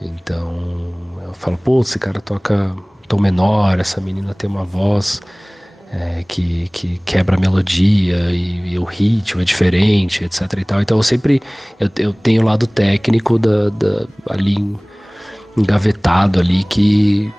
Então eu falo, pô, esse cara toca tom menor, essa menina tem uma voz é, que, que quebra a melodia e, e, o ritmo é diferente, etc e tal. Então eu sempre eu, eu tenho o lado técnico da, da, ali engavetado ali que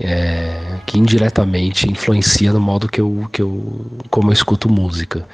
é, que indiretamente influencia no modo que eu, que eu como eu escuto música.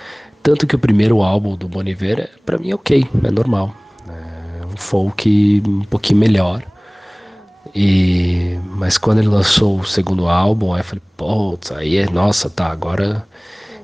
Tanto que o primeiro álbum do Bon Iver, é, para mim, é ok, é normal. É um folk um pouquinho melhor. E, mas quando ele lançou o segundo álbum, aí eu falei, putz, aí é, nossa, tá, agora.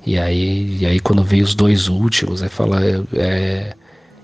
E aí, e aí quando veio os dois últimos, aí fala, é, é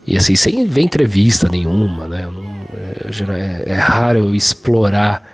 e assim, sem ver entrevista nenhuma, né? Não, é, é, raro eu explorar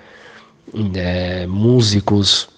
é, músicos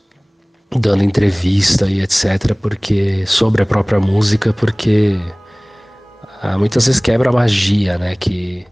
dando entrevista e etc. porque sobre a própria música, porque ah, muitas vezes quebra a magia, né? Que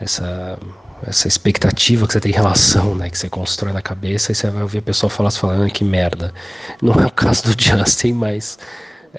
essa essa expectativa que você tem em relação, né, que você constrói na cabeça e você vai ouvir a pessoa falar falando ah, que merda. Não é o caso do Justin, mas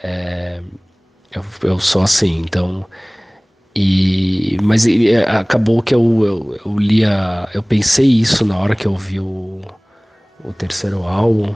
é, eu, eu sou assim, então e mas e, acabou que eu, eu, eu lia, eu pensei isso na hora que eu vi o, o terceiro álbum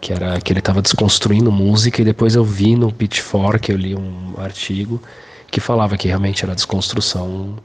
que era que ele estava desconstruindo música e depois eu vi no Pitchfork, eu li um artigo que falava que realmente era desconstrução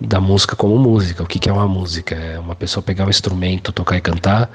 da música como música. O que, que é uma música? É uma pessoa pegar um instrumento, tocar e cantar,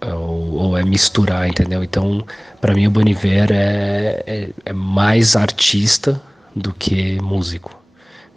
ou, ou é misturar, entendeu? Então, para mim, o Boniver é, é, é mais artista do que músico.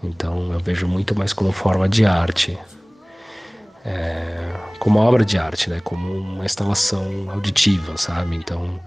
Então, eu vejo muito mais como forma de arte. É, como obra de arte, né? Como uma instalação auditiva, sabe? Então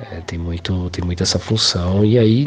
é, tem muito tem muito essa função e aí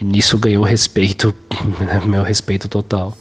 nisso ganhou respeito, meu respeito total.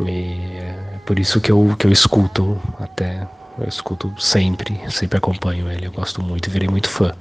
E é por isso que eu que eu escuto até eu escuto sempre, sempre acompanho ele, eu gosto muito, virei muito fã.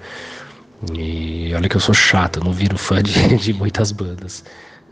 E olha que eu sou chato, não viro fã de, de muitas bandas.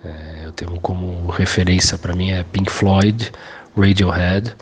É, eu tenho como referência para mim é Pink Floyd, Radiohead,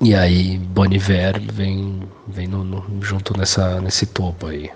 e aí Boniver vem, vem no, no, junto nessa, nesse topo aí.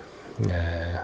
É,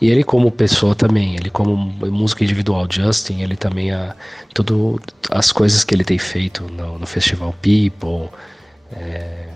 e ele como pessoa também, ele como músico individual, Justin, ele também a tudo as coisas que ele tem feito no, no Festival People, é,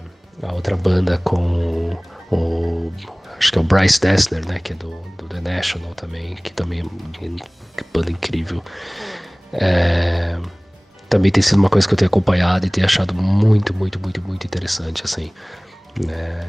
a outra banda com o acho que é o Bryce Dessler, né, que é do, do The National também, que também é banda incrível. É, também tem sido uma coisa que eu tenho acompanhado e tenho achado muito, muito, muito, muito interessante, assim. É,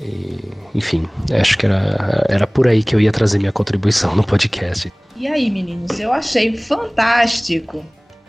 e, enfim, acho que era, era por aí que eu ia trazer minha contribuição no podcast. E aí, meninos, eu achei fantástico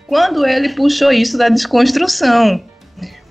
quando ele puxou isso da desconstrução.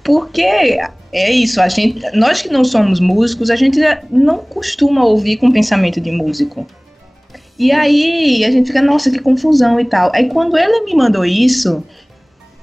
Porque é isso, a gente, nós que não somos músicos, a gente não costuma ouvir com pensamento de músico. E aí a gente fica, nossa, que confusão e tal. Aí quando ele me mandou isso,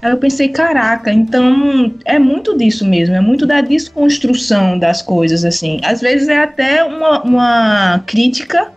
Aí eu pensei, caraca, então é muito disso mesmo, é muito da desconstrução das coisas, assim. Às vezes é até uma, uma crítica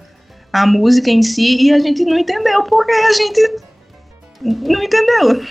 à música em si e a gente não entendeu porque a gente não entendeu.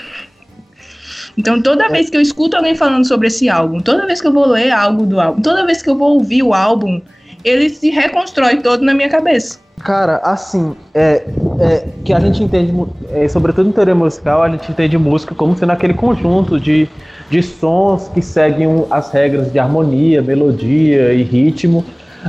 Então, toda é. vez que eu escuto alguém falando sobre esse álbum, toda vez que eu vou ler algo do álbum, toda vez que eu vou ouvir o álbum, ele se reconstrói todo na minha cabeça. Cara, assim, é, é que a gente entende, é, sobretudo em teoria musical, a gente entende música como sendo aquele conjunto de, de sons que seguem as regras de harmonia, melodia e ritmo,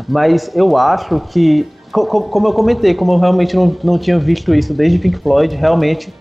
mas eu acho que, co como eu comentei, como eu realmente não, não tinha visto isso desde Pink Floyd, realmente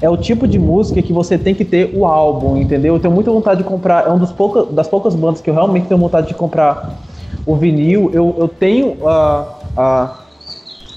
é o tipo de música que você tem que ter o álbum, entendeu? Eu tenho muita vontade de comprar, é uma das poucas, das poucas bandas que eu realmente tenho vontade de comprar o vinil. Eu, eu tenho a. Uh, uh,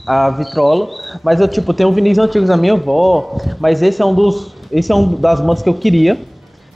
a vitrola, mas eu tipo tenho vinis antigos da minha avó, mas esse é um dos esse é um das bandas que eu queria.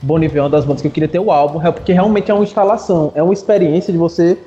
Boniver é uma das bandas que eu queria ter o álbum, é porque realmente é uma instalação, é uma experiência de você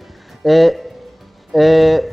é, é,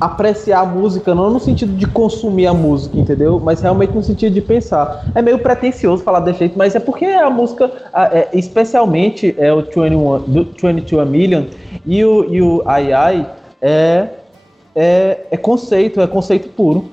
apreciar a música, não no sentido de consumir a música, entendeu? Mas realmente no sentido de pensar. É meio pretencioso falar desse jeito, mas é porque a música, é, especialmente é o 21, 22 A Million e o, e o Ai Ai, é é, é conceito, é conceito puro.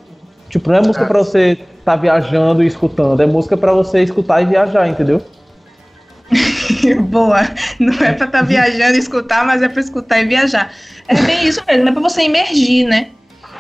Tipo, não é música para você estar tá viajando e escutando, é música para você escutar e viajar, entendeu? Boa. Não é pra estar tá viajando e escutar, mas é pra escutar e viajar. É bem isso mesmo, é pra você emergir, né?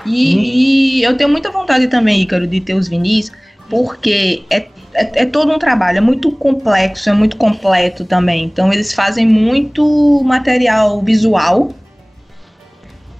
E, hum. e eu tenho muita vontade também, Ícaro, de ter os vinis, porque é, é, é, todo um trabalho, é muito complexo, é muito completo também. Então eles fazem muito material visual.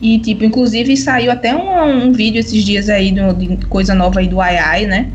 E, tipo, inclusive saiu até um, um vídeo esses dias aí do, de coisa nova aí do AI, né?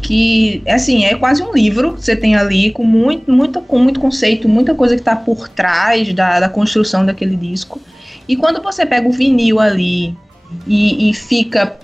que assim é quase um livro que você tem ali com muito, muito, com muito conceito, muita coisa que está por trás da, da construção daquele disco. E quando você pega o vinil ali e, e fica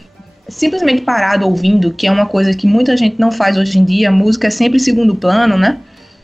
simplesmente parado ouvindo, que é uma coisa que muita gente não faz hoje em dia, a música é sempre segundo plano, né?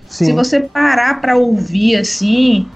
Sim. Se você parar para ouvir assim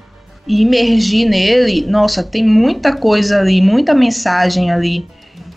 e imergir nele, nossa, tem muita coisa ali, muita mensagem ali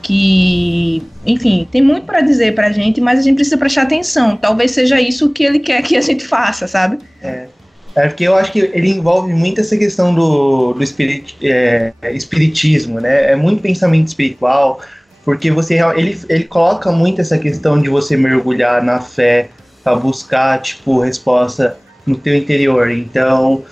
que, enfim, tem muito para dizer pra gente, mas a gente precisa prestar atenção. Talvez seja isso que ele quer que a gente faça, sabe? É. É porque eu acho que ele envolve muito essa questão do, do espirit, é, espiritismo, né? É muito pensamento espiritual, porque você ele, ele coloca muito essa questão de você mergulhar na fé para buscar tipo resposta no teu interior. Então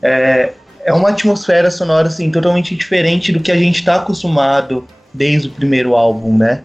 é, é uma atmosfera sonora assim totalmente diferente do que a gente está acostumado desde o primeiro álbum, né?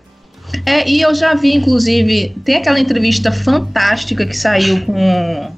É, e eu já vi, inclusive, tem aquela entrevista fantástica que saiu com.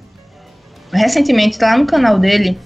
recentemente, tá lá no canal dele,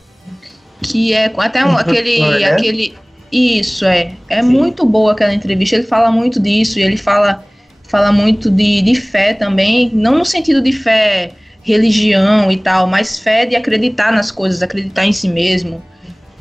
que é até um, aquele. Né? aquele Isso, é. É Sim. muito boa aquela entrevista. Ele fala muito disso, e ele fala, fala muito de, de fé também, não no sentido de fé religião e tal, mas fé de acreditar nas coisas, acreditar em si mesmo.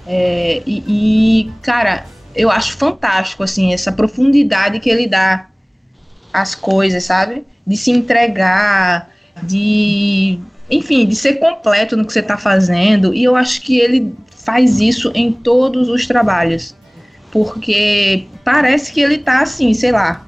É, e, e, cara, eu acho fantástico, assim, essa profundidade que ele dá às coisas, sabe? De se entregar, de. Enfim, de ser completo no que você está fazendo. E eu acho que ele faz isso em todos os trabalhos. Porque parece que ele tá assim, sei lá,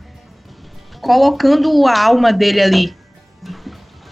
colocando a alma dele ali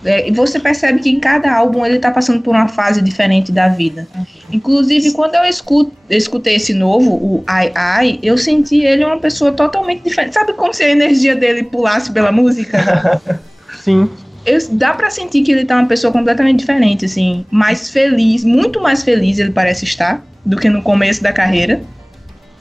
é, e você percebe que em cada álbum ele tá passando por uma fase diferente da vida. Inclusive, quando eu escuto, escutei esse novo, o Ai Ai, eu senti ele uma pessoa totalmente diferente. Sabe como se a energia dele pulasse pela música? Sim. Eu, dá para sentir que ele tá uma pessoa completamente diferente, assim, mais feliz, muito mais feliz ele parece estar do que no começo da carreira.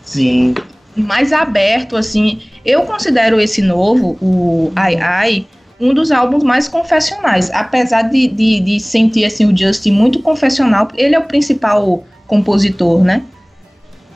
Sim. Mais aberto, assim. Eu considero esse novo, o Ai Ai, um dos álbuns mais confessionais. Apesar de, de, de, sentir assim, o Justin muito confessional, ele é o principal compositor, né?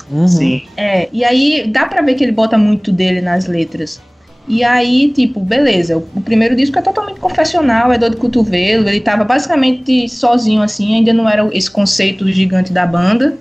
Uhum. Sim. É, e aí dá pra ver que ele bota muito dele nas letras. E aí, tipo, beleza, o, o primeiro disco é totalmente confessional, é dor de cotovelo, ele tava basicamente sozinho assim, ainda não era esse conceito gigante da banda.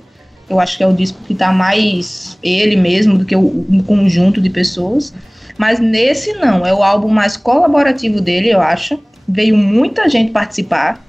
Eu acho que é o disco que tá mais ele mesmo do que o, um conjunto de pessoas. Mas nesse não, é o álbum mais colaborativo dele, eu acho. Veio muita gente participar.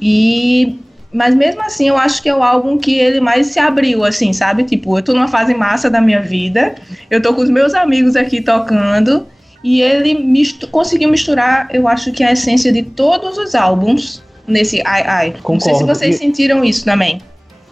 E mas mesmo assim, eu acho que é o álbum que ele mais se abriu, assim, sabe? Tipo, eu tô numa fase massa da minha vida, eu tô com os meus amigos aqui tocando, e ele mistu conseguiu misturar, eu acho que a essência de todos os álbuns nesse Ai Ai. Concordo. Não sei se vocês e, sentiram isso também.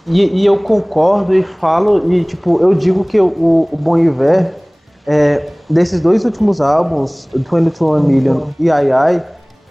E, e, eu concordo e falo, e tipo, eu digo que o, o Bon Iver é, desses dois últimos álbuns, 22 Million e Ai Ai,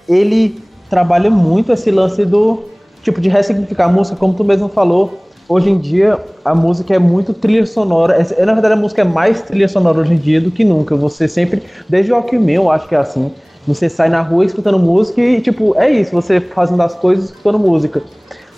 ele trabalha muito esse lance do tipo de ressignificar a música, como tu mesmo falou. Hoje em dia a música é muito trilha sonora. É, na verdade a música é mais trilha sonora hoje em dia do que nunca. Você sempre, desde o Alckmin, eu acho que é assim. Você sai na rua escutando música e tipo é isso. Você fazendo as coisas escutando música.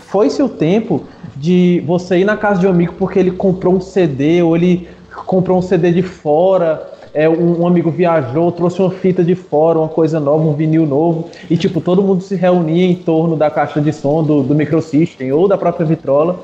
Foi-se o tempo de você ir na casa de um amigo porque ele comprou um CD ou ele comprou um CD de fora, é, um, um, amigo viajou, trouxe uma fita de fora, uma coisa nova, um vinil novo, e tipo, todo mundo se reunia em torno da caixa de som do, do Microsystem ou da própria Vitrola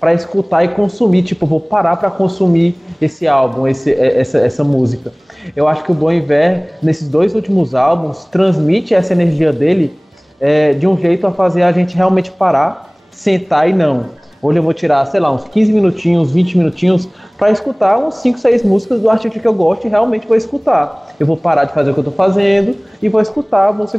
para escutar e consumir, tipo, vou parar para consumir esse álbum, esse, é, essa, essa música. Eu acho que o Bon Iver, nesses dois últimos álbuns, transmite essa energia dele é, de um jeito a fazer a gente realmente parar, sentar e não. Hoje eu vou tirar, sei lá, uns 15 minutinhos, 20 minutinhos para escutar uns 5, 6 músicas do artista que eu gosto e realmente vou escutar. Eu vou parar de fazer o que eu estou fazendo e vou escutar a música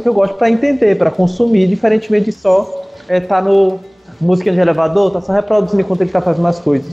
que eu gosto para entender, para consumir, diferentemente de só estar é, tá no música de elevador, tá só reproduzindo enquanto ele está fazendo as coisas.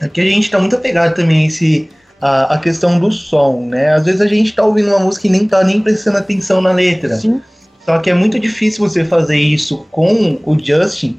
Aqui a gente está muito apegado também a esse a, a, questão do som, né? Às vezes a gente está ouvindo uma música e nem tá nem prestando atenção na letra. Sim. Só que é muito difícil você fazer isso com o Justin,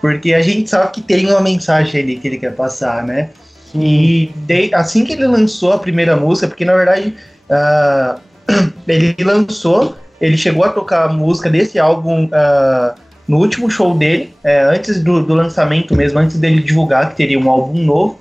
porque a gente sabe que tem uma mensagem ali que ele quer passar, né? E de, assim que ele lançou a primeira música, porque na verdade uh, ele lançou, ele chegou a tocar a música desse álbum uh, no último show dele, é, antes do, do, lançamento mesmo, antes dele divulgar que teria um álbum novo.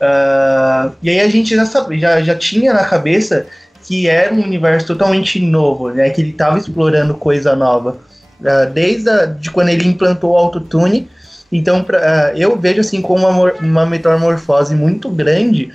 Uh, e aí a gente já, sabe, já, já tinha na cabeça que era um universo totalmente novo, né? Que ele estava explorando coisa nova. Uh, desde a, de quando ele implantou o autotune. Então, pra, uh, eu vejo assim como uma, uma metamorfose muito grande,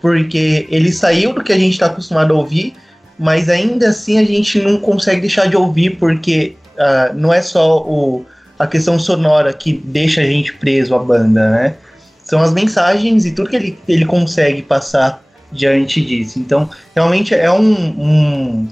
porque ele saiu do que a gente está acostumado a ouvir, mas ainda assim a gente não consegue deixar de ouvir, porque uh, não é só o, a questão sonora que deixa a gente preso à banda, né? São as mensagens e tudo que ele, ele consegue passar diante disso. Então, realmente é um. um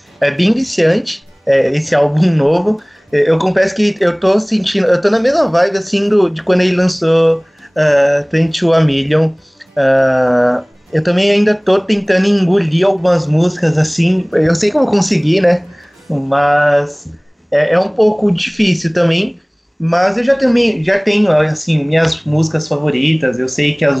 é bem viciante é, esse álbum novo. Eu confesso que eu tô sentindo. Eu tô na mesma vibe assim do, de quando ele lançou uh, 21 a Million. Uh, eu também ainda tô tentando engolir algumas músicas assim. Eu sei que eu vou conseguir, né? Mas é, é um pouco difícil também. Mas eu já também já tenho assim minhas músicas favoritas. Eu sei que as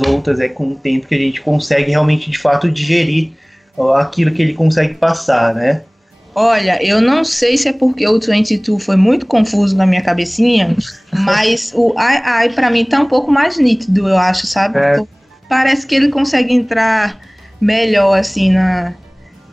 outras é com o tempo que a gente consegue realmente de fato digerir aquilo que ele consegue passar, né? Olha, eu não sei se é porque o 22 foi muito confuso na minha cabecinha, mas o Ai Ai pra mim tá um pouco mais nítido, eu acho, sabe? É. Parece que ele consegue entrar melhor assim na,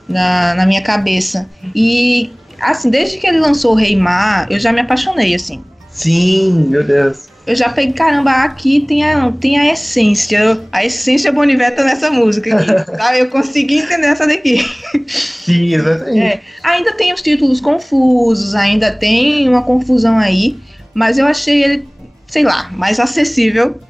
na, na minha cabeça. E assim, desde que ele lançou o Rei Mar, eu já me apaixonei assim. Sim, meu Deus. Eu já peguei, caramba, aqui tem a, tem a essência. A essência Boniver tá nessa música aqui. tá? Eu consegui entender essa daqui. Sim, exatamente. É, ainda tem os títulos confusos, ainda tem uma confusão aí, mas eu achei ele, sei lá, mais acessível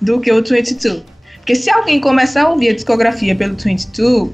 do que o 22. Porque se alguém começar a ouvir a discografia pelo 22,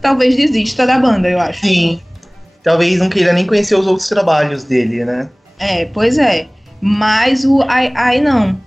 talvez desista da banda, eu acho. Sim. Talvez não queira nem conhecer os outros trabalhos dele, né? É, pois é. Mas o ai ai não.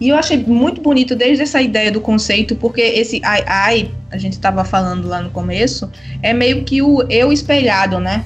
E eu achei muito bonito desde essa ideia do conceito, porque esse ai ai, a gente estava falando lá no começo, é meio que o eu espelhado, né?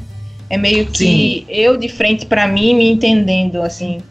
É meio que Sim. eu de frente para mim me entendendo, assim.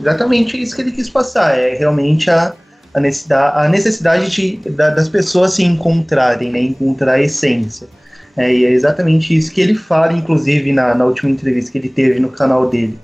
Exatamente isso que ele quis passar, é realmente a, a necessidade, a necessidade de, da, das pessoas se encontrarem, né? Encontrar a essência. É, e é exatamente isso que ele fala, inclusive, na, na última entrevista que ele teve no canal dele.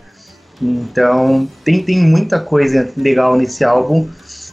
Então, tem, tem muita coisa legal nesse álbum.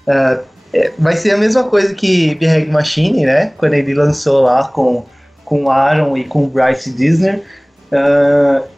Uh, é, vai ser a mesma coisa que Big Machine, né? Quando ele lançou lá com, com Aaron e com Bryce Disney. Uh,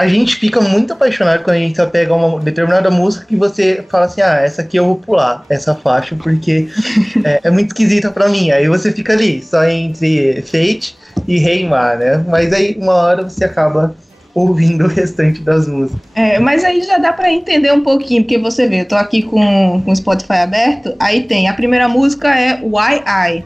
a gente fica muito apaixonado quando a gente pega uma determinada música que você fala assim, ah, essa aqui eu vou pular, essa faixa, porque é, é, muito esquisita para mim. Aí você fica ali, só entre Fate e Reimar, né? Mas aí uma hora você acaba ouvindo o restante das músicas. É, mas aí já dá para entender um pouquinho, porque você vê, eu tô aqui com, com o Spotify aberto, aí tem, a primeira música é Why I,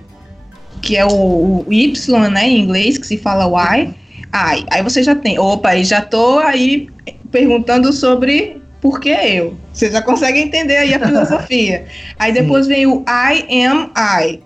que é o, o Y, né, em inglês, que se fala Why I. Aí você já tem, opa, aí já tô aí perguntando sobre por que eu. Você já consegue entender aí a filosofia. aí depois vem o I am I,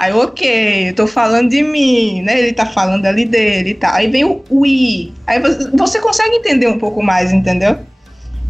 Aí, ok, eu tô falando de mim, né? Ele tá falando ali dele e tá. Aí vem o we. Aí você consegue entender um pouco mais, entendeu?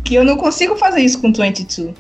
Que eu não consigo fazer isso com 22.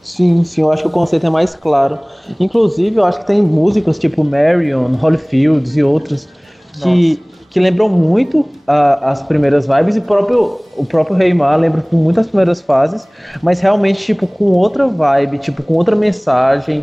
Sim, sim, eu acho que o conceito é mais claro. Inclusive, eu acho que tem músicas tipo Marion, Holyfields e outros que, que lembram muito a, as primeiras vibes e próprio, o próprio Reimar lembra com muitas primeiras fases, mas realmente, tipo, com outra vibe, tipo, com outra mensagem,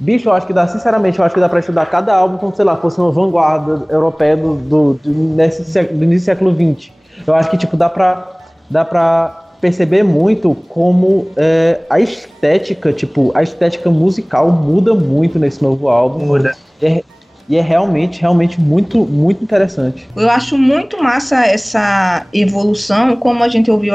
Bicho, eu acho que dá, sinceramente, eu acho que dá pra estudar cada álbum como, sei lá, fosse uma vanguarda europeia do, do, do, nesse, do início do século XX. Eu acho que, tipo, dá pra, dá pra perceber muito como é, a estética, tipo, a estética musical muda muito nesse novo álbum. Muda. É, e é realmente, realmente muito, muito interessante. Eu acho muito massa essa evolução, como a gente ouviu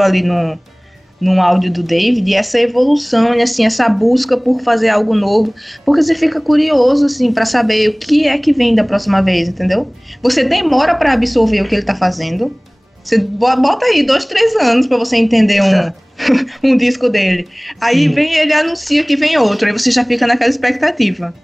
ali no, num áudio do David, essa evolução, assim, essa busca por fazer algo novo, porque você fica curioso, assim, para saber o que é que vem da próxima vez, entendeu? Você demora para absorver o que ele tá fazendo. Você bota aí dois, três anos para você entender um, um disco dele. Aí Sim. vem ele anuncia que vem outro, aí você já fica naquela expectativa.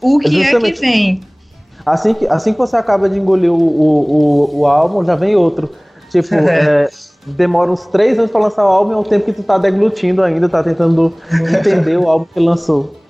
O que é, é que vem? Assim que, assim que você acaba de engolir o, o, o, o álbum, já vem outro. Tipo, é, demora uns três anos pra lançar o álbum, é o tempo que tu tá deglutindo ainda, tá tentando entender o álbum que lançou.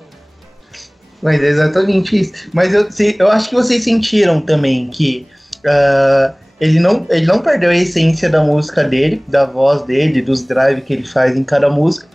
Mas é exatamente isso. Mas eu, se- eu acho que vocês sentiram também que ah, ele, não, ele não perdeu a essência da música dele, da voz dele, dos drives que ele faz em cada música,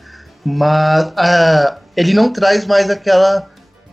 mas ah, ele não traz mais aquela,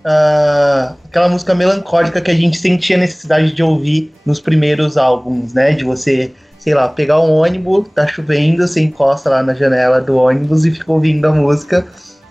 ah, aquela música melancólica que a gente sentia necessidade de ouvir nos primeiros álbuns, né? De você, sei lá, pegar um ônibus, tá chovendo, você encosta lá na janela do ônibus e fica ouvindo a música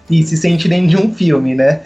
e se sente dentro de um filme, né?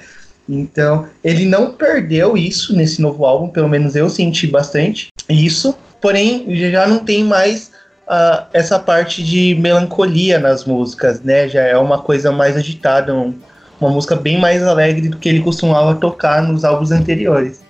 Então, ele não perdeu isso nesse novo álbum, pelo menos eu senti bastante isso. Porém, já não tem mais ah, essa parte de melancolia nas músicas, né? Já é uma coisa mais agitada, um- uma música bem mais alegre do que ele costumava tocar nos álbuns anteriores.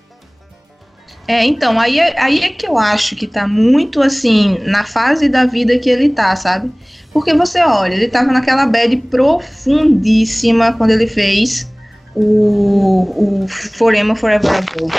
É, então, aí é, aí é que eu acho que tá muito assim, na fase da vida que ele tá, sabe? Porque você olha, ele tava naquela bad profundíssima quando ele fez o, o Forever Forever Ago.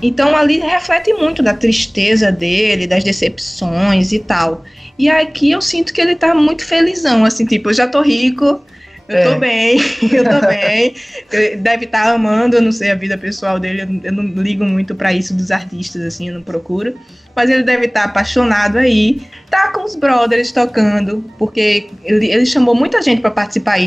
Então ali reflete muito da tristeza dele, das decepções e tal. E aqui eu sinto que ele tá muito felizão, assim, tipo, eu já tô rico, eu É. tô bem, eu tô bem. Ele Deve estar amando, eu não sei a vida pessoal dele, eu não- eu não ligo muito pra isso dos artistas, assim, eu não procuro. Mas ele deve estar apaixonado aí, tá com os brothers tocando, porque ele, ele chamou muita gente pra participar aí,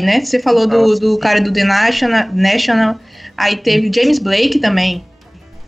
né? Você falou do, do cara do The National, National, aí teve o James Blake também.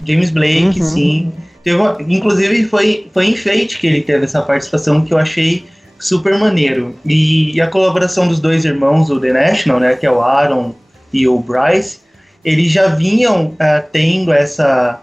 James Blake, Uhum. sim. Teve inclusive, foi, foi enfeite que ele teve essa participação que eu achei super maneiro. E, e a colaboração dos dois irmãos do The National, né, que é o Aaron e o Bryce, eles já vinham ah, tendo essa.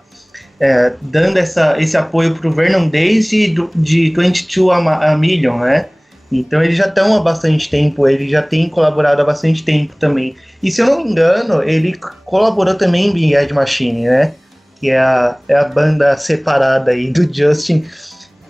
eh, dando essa, esse apoio pro Vernon desde do, de 22 a, a Million, né? Então eles já estão há bastante tempo, ele já tem colaborado há bastante tempo também. E se eu não me engano, ele colaborou também em Ed Machine, né? que é a, é a banda separada aí do Justin,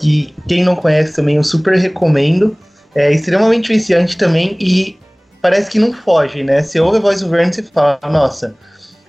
que quem não conhece também eu super recomendo. É extremamente viciante também e parece que não foge, né? Você ouve a voz do Verne e fala, nossa,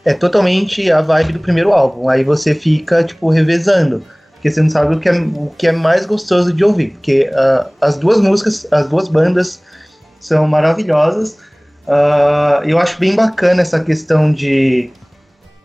é totalmente a vibe do primeiro álbum. Aí você fica, tipo, revezando. Porque você não sabe o que é, o que é mais gostoso de ouvir. Porque ah, as duas músicas, as duas bandas são maravilhosas. Ah, eu acho bem bacana essa questão de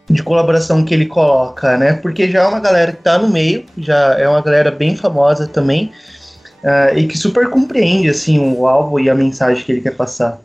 de colaboração que ele coloca, né? Porque já é uma galera que tá no meio, já é uma galera bem famosa também, ah, e que super compreende, assim, o álbum e a mensagem que ele quer passar.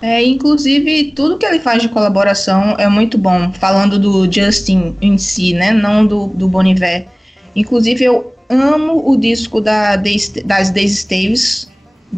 É, inclusive, tudo que ele faz de colaboração é muito bom. Falando do Justin em si, né? Não do, do Bon Iver. Inclusive, eu amo o disco da, das Daisy Staves,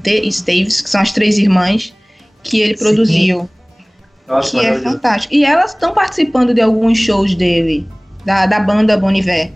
The Staves, que são as três irmãs, que ele Sim. produziu. Nossa, que é fantástico. E elas estão participando de alguns shows dele, da, da banda Bon Iver,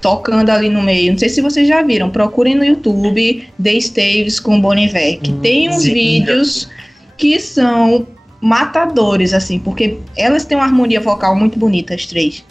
tocando ali no meio. Não sei se vocês já viram, procurem no YouTube The Staves com Bon Iver, que Hum, tem uns sim. vídeos que são matadores, assim, porque elas têm uma harmonia vocal muito bonita, as três.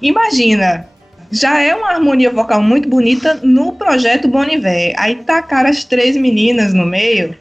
Imagina, já é uma harmonia vocal muito bonita no projeto Bon Iver. Aí tacaram as três meninas no meio.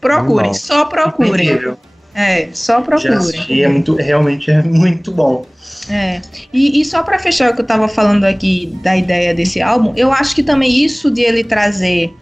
Procurem, só procurem. Incrível. É, só Já procurem. assisti, é muito, realmente é muito bom. É. E, e só pra fechar o que eu tava falando aqui da ideia desse álbum, eu acho que também isso de ele trazer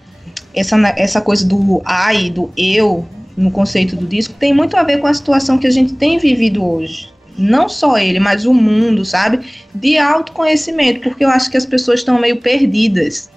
essa, essa coisa do ai, do eu, no conceito do disco, tem muito a ver com a situação que a gente tem vivido hoje. Não só ele, mas o mundo, sabe? De autoconhecimento, porque eu acho que as pessoas estão meio perdidas.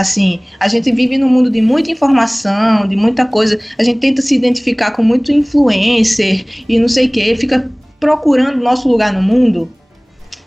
Assim, a gente vive num mundo de muita informação, de muita coisa. A gente tenta se identificar com muito influencer e não sei o que, fica procurando nosso lugar no mundo.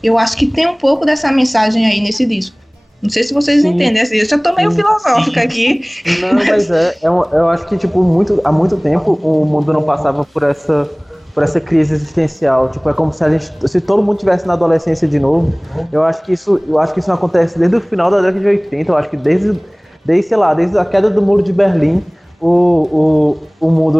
Eu acho que tem um pouco dessa mensagem aí nesse disco. Não sei se vocês Sim. entendem. assim, Eu já tô meio Sim. filosófica aqui. Não, mas é, é eu acho que tipo muito, há muito tempo o mundo não passava por essa por essa crise existencial. Tipo, é como se a gente, se todo mundo tivesse na adolescência de novo. Eu acho que isso, eu acho que isso não acontece desde o final da década de 80. Eu acho que desde, desde sei lá, desde a queda do muro de Berlim, o, o, o mundo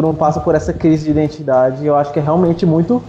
não passa por essa crise de identidade. Eu acho que é realmente muito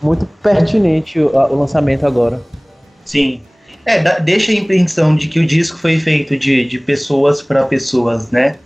muito pertinente o, o lançamento agora. Sim. É, dá- deixa a impressão de que o disco foi feito de, de pessoas para pessoas, né?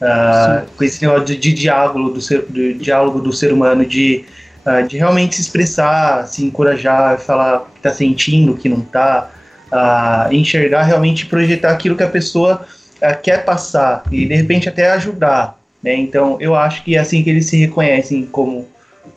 Ah, com esse negócio de, de diálogo, do ser, do diálogo do ser humano, de, ah, de realmente se expressar, se encorajar, falar o que tá sentindo, o que não tá. a enxergar realmente projetar aquilo que a pessoa uh, quer passar e de repente até ajudar. Né? Então eu acho que é assim que eles se reconhecem como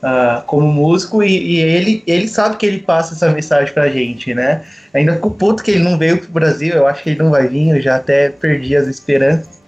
uh, como músico e, e, ele, ele sabe que ele passa essa mensagem pra gente, né? Ainda o puto que ele não veio pro Brasil, eu acho que ele não vai vir, eu já até perdi as esperanças.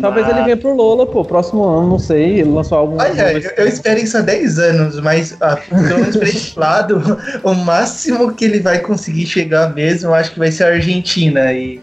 Talvez mas... ele venha pro Lola, pô, próximo ano, não sei, ele lançou algum. Olha, eu, eu, espero isso há 10 anos, mas ah, pelo menos pra esse lado, o máximo que ele vai conseguir chegar mesmo, eu acho que vai ser a Argentina. E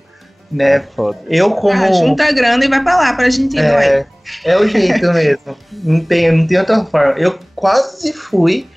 né? Foda. Eu como. Ah, junta a grana e vai pra lá pra Argentina. É, é o jeito mesmo. Não tem, não tem outra forma. Eu quase fui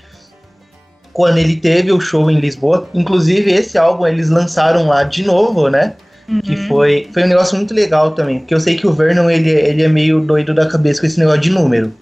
quando ele teve o show em Lisboa. Inclusive, esse álbum eles lançaram lá de novo, né? Uhum. Que foi, foi um negócio muito legal também. Porque eu sei que o Vernon ele, ele é meio doido da cabeça com esse negócio de número.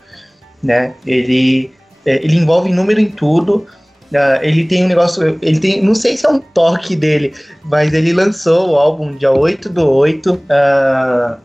Né? Ele, é, ele envolve número em tudo. Uh, ele tem um negócio, ele tem, não sei se é um toque dele, mas ele lançou o álbum dia 8 do 8, uh, ah,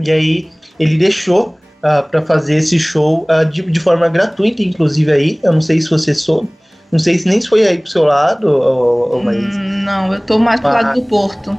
e aí ele deixou uh, ah, para fazer esse show uh, de, de, forma gratuita, inclusive aí, eu não sei se você soube, não sei se nem se foi aí pro seu lado, ou, ou mas... Não, eu tô mais pro lado do Porto.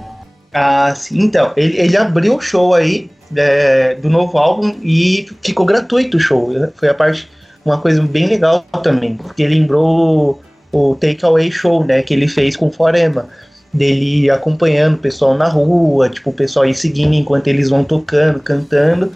Ah, sim, então, ele, ele abriu o show aí é, do novo álbum e ficou gratuito o show, foi a parte uma coisa bem legal também, porque lembrou o Takeaway Show, né, que ele fez com Forema, dele acompanhando o pessoal na rua, tipo, o pessoal aí seguindo enquanto eles vão tocando, cantando,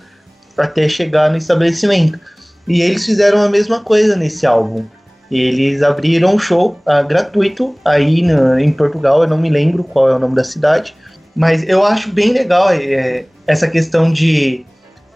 até chegar no estabelecimento. E eles fizeram a mesma coisa nesse álbum. Eles abriram um show uh, gratuito aí no, em Portugal, eu não me lembro qual é o nome da cidade, mas eu acho bem legal é, essa questão de,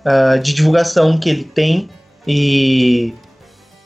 uh, de divulgação que ele tem e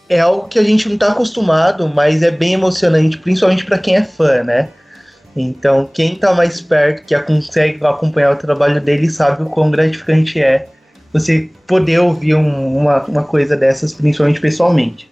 é algo que a gente não está acostumado, mas é bem emocionante, principalmente para quem é fã, né? Então, quem está mais perto, que consegue acompanhar o trabalho dele, sabe o quão gratificante é você poder ouvir um, uma, uma coisa dessas, principalmente pessoalmente.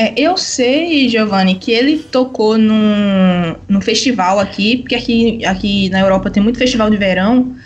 É, eu sei, Giovanni, que ele tocou num, num festival aqui, porque aqui, aqui na Europa tem muito festival de verão,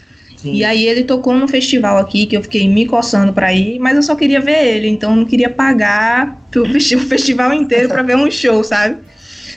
Sim. E aí ele tocou no festival aqui, que eu fiquei me coçando pra ir, mas eu só queria ver ele, então eu não queria pagar o festival inteiro pra ver um show, sabe?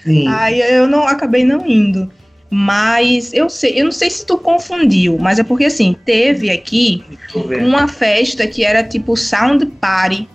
Sim. Aí eu não acabei não indo. Mas eu sei, eu não sei se tu confundiu, mas é porque assim, teve aqui uma festa que era tipo Sound Party,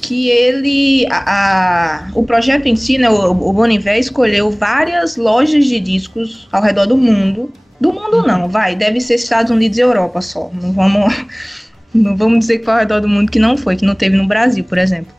que ele, a, a, o projeto em si, né, o, o Boniver escolheu várias lojas de discos ao redor do mundo do mundo não, vai, deve ser Estados Unidos e Europa só. Não vamos, não vamos dizer que foi ao redor do mundo que não foi, que não teve no Brasil, por exemplo.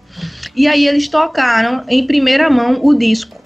E aí eles tocaram em primeira mão o disco.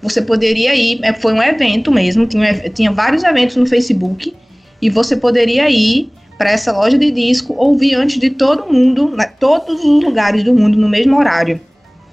Você poderia ir, é, foi um evento mesmo, tinha, tinha vários eventos no Facebook, e você poderia ir para essa loja de disco, ouvir antes de todo mundo, né, todos os lugares do mundo no mesmo horário.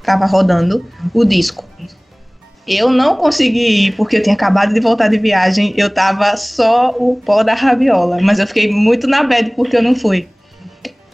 Tava rodando o disco. Eu não consegui ir porque eu tinha acabado de voltar de viagem. Eu tava só o pó da rabiola. Mas eu fiquei muito na bad porque eu não fui.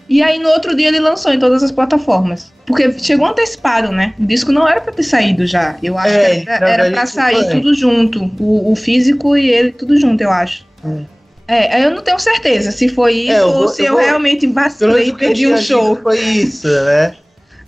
E aí no outro dia ele lançou em todas as plataformas. Porque chegou antecipado, né? O disco não era pra ter saído já. Eu acho é, que era, era pra sair tudo junto. O, o, físico e ele tudo junto, eu acho. Hum. É, eu não tenho certeza se foi é, isso é, ou se eu, eu realmente vacilei e perdi um show. Foi isso, né?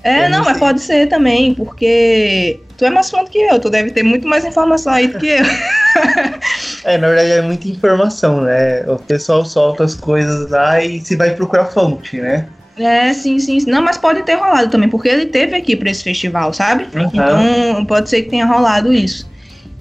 É, eu não, não mas pode ser também, porque Tu é mais fundo que eu, tu deve ter muito mais informação aí do que eu. é, na verdade é muita informação, né? O pessoal solta as coisas lá e se vai procurar fonte, né? É, sim, sim. Não, mas pode ter rolado também, porque ele teve aqui para esse festival, sabe? Uhum. Então pode ser que tenha rolado isso.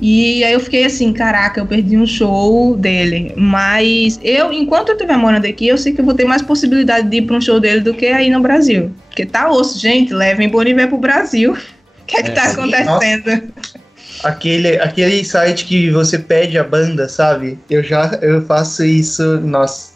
E aí eu fiquei assim, caraca, eu perdi um show dele. Mas eu, enquanto eu estiver morando aqui, eu sei que eu vou ter mais possibilidade de ir para um show dele do que aí no Brasil. Porque tá osso, gente, levem Boniver pro Brasil. O que é que tá é, acontecendo? Nossa, aquele, aquele site que você pede a banda, sabe? Eu já eu faço isso, nossa,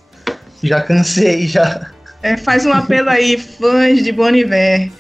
já cansei, já. É, faz um apelo aí, fãs de Boniver.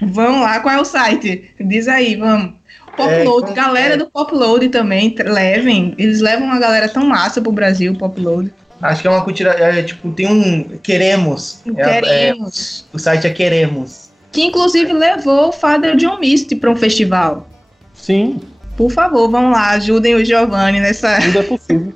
Vão lá, qual é o site? Diz aí, vamos. Popload, é, galera é? do Popload também, levem. Eles levam uma galera tão massa pro Brasil, Popload. Acho que é uma cultura, é, tipo, tem um Queremos. É, Queremos. É, o site é Queremos que inclusive levou o Father John Misty para um festival. Sim. Por favor, vão lá, ajudem o Giovanni nessa. Tudo é possível.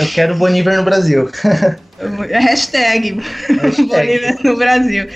Eu quero Boniver no Brasil. Hashtag, Hashtag. Boniver no Brasil.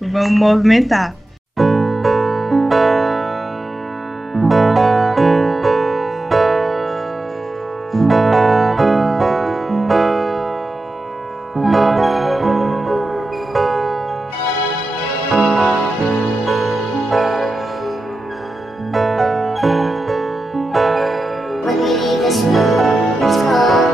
Vamos movimentar.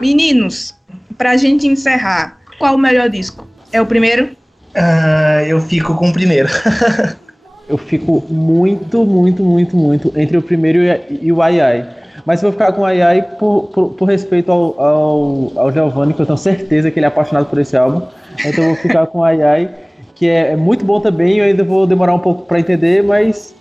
Meninos, pra gente encerrar, qual o melhor disco? É o primeiro? Ah, eu fico com o primeiro. Eu fico muito, muito, muito, muito entre o primeiro e, o Ai Ai. Mas eu vou ficar com o Ai Ai por, por, por respeito ao, ao, ao Giovanni, que eu tenho certeza que ele é apaixonado por esse álbum. Então eu vou ficar com o Ai Ai, que é, é muito bom também. Eu ainda vou demorar um pouco pra entender, mas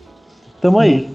tamo aí.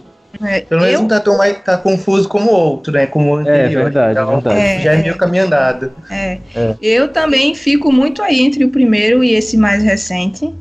É, Pelo menos eu, não tá tão mais tá confuso como o outro, né? Como o anterior. verdade, Então, verdade. Já é meio caminho andado. é, É. eu também fico muito aí entre o primeiro e esse mais recente.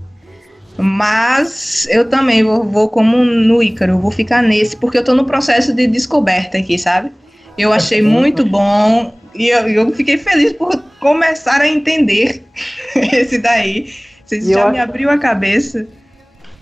Mas eu também vou, vou como no Ícaro, vou ficar nesse, porque eu tô no processo de descoberta aqui, sabe? Eu achei muito bom e eu, eu fiquei feliz por começar a entender esse daí. Vocês já acho- me abriu a cabeça.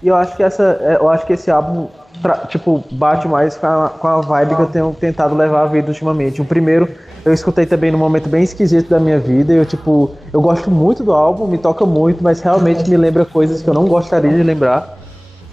E eu acho que essa, é, eu acho que esse álbum, pra- tipo, bate mais com a, com a vibe que eu tenho tentado levar a vida ultimamente. O primeiro eu escutei também num momento bem esquisito da minha vida. Eu, tipo, eu gosto muito do álbum, me toca muito, mas realmente me lembra coisas que eu não gostaria de lembrar.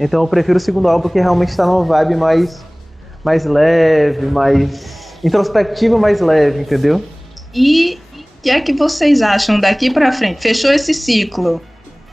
Então eu prefiro o segundo álbum que realmente está numa vibe mais, mais leve, mais introspectiva, mais leve, entendeu? E o que é que vocês acham daqui pra frente? Fechou esse ciclo.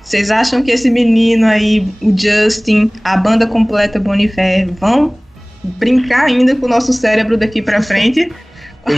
Vocês acham que esse menino aí, o Justin, a banda completa Bonifer, vão brincar ainda com o nosso cérebro daqui pra frente?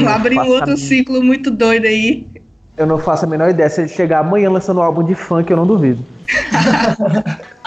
Abrir um outro ciclo muito doido aí. Eu não faço a menor ideia. Se ele chegar amanhã lançando um álbum de funk, eu não duvido.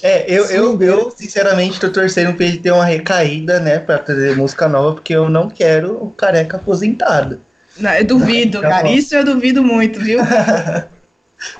É, eu, eu, eu sinceramente tô torcendo pra ele ter uma recaída, né? Pra trazer música nova, porque eu não quero o careca aposentado. Não, eu duvido, Tá cara. Isso eu duvido muito, viu?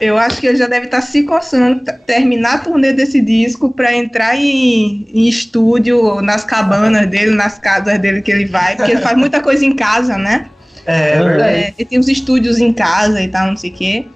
Eu acho que ele já deve estar se coçando, terminar a turnê desse disco pra entrar em, em estúdio, nas cabanas dele, nas casas dele que ele vai, porque ele faz muita coisa em casa, né? É, Uhum. verdade. É, ele tem os estúdios em casa e tal, não sei o quê.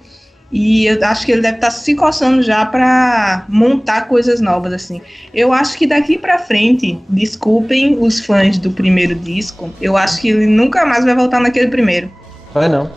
E eu acho que ele deve estar se coçando já pra montar coisas novas, assim. Eu acho que daqui pra frente, desculpem os fãs do primeiro disco, eu acho que ele nunca mais vai voltar naquele primeiro. Vai não.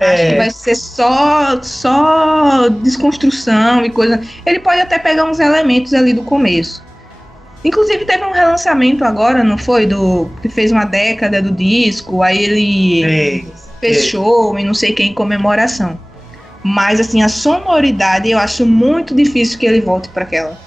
Acho que É, vai ser só, só desconstrução e coisa. Ele pode até pegar uns elementos ali do começo. Inclusive teve um relançamento agora, não foi? Do que fez uma década do disco, aí ele fez. show e não sei quem em comemoração. Mas assim, a sonoridade eu acho muito difícil que ele volte para aquela.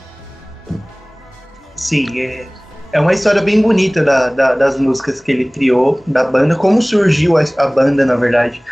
Sim, é, é uma história bem bonita da, da- das músicas que ele criou, da banda, como surgiu a, a banda, na verdade.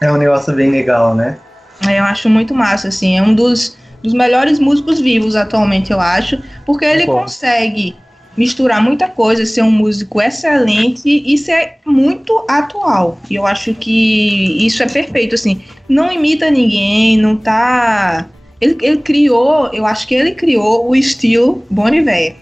É um negócio bem legal, né? Eu acho muito massa, assim, é um dos, dos melhores músicos vivos atualmente, eu acho, porque ele consegue misturar muita coisa, ser um músico excelente e ser muito atual. E eu acho que isso é perfeito, assim, não imita ninguém, não tá... Ele, ele criou, eu acho que ele criou o estilo Bon Iver.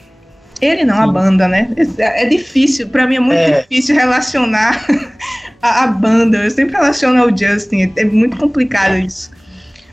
Ele não, a Sim. banda, né? É, é difícil, pra mim é muito É. difícil relacionar a, a banda. Eu sempre relaciono ao Justin, é muito complicado isso.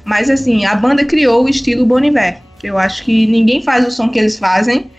Mas assim, a banda criou o estilo Bon Iver. Eu acho que ninguém faz o som que eles fazem.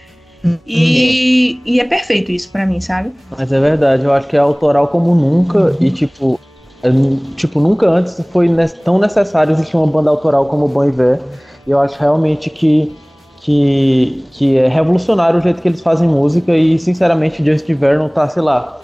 E, e é perfeito isso pra mim, sabe? Mas é verdade, eu acho que é autoral como nunca e tipo, é, tipo nunca antes foi tão necessário existir uma banda autoral como o Bon Iver. E eu acho realmente que, que, que é revolucionário o jeito que eles fazem música e sinceramente Justin Vernon tá, sei lá,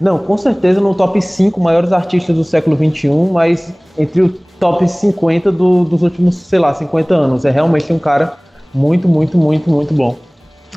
não, com certeza no top 5 maiores artistas do século XXI, mas entre o top 50 do- dos últimos, sei lá, 50 anos. É realmente um cara muito, muito, muito, muito bom.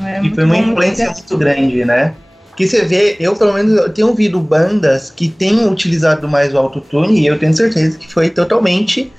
É E muito foi uma bom, muito influência legal. muito grande, né? Porque você vê, eu pelo menos eu tenho ouvido bandas que têm utilizado mais o autotune e eu tenho certeza que foi totalmente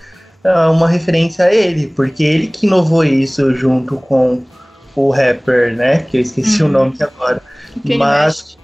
ah, uma referência a ele, porque ele que inovou isso junto com o rapper, né? Que eu esqueci Uhum. o nome agora. Kanye Mas West.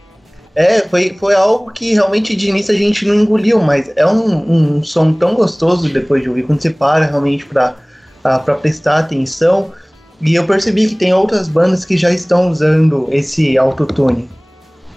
É, foi, foi algo que realmente de início a gente não engoliu, mas é um, um som tão gostoso depois de ouvir, quando você para realmente pra, ah, pra prestar atenção. E eu percebi que tem outras bandas que já estão usando esse autotune.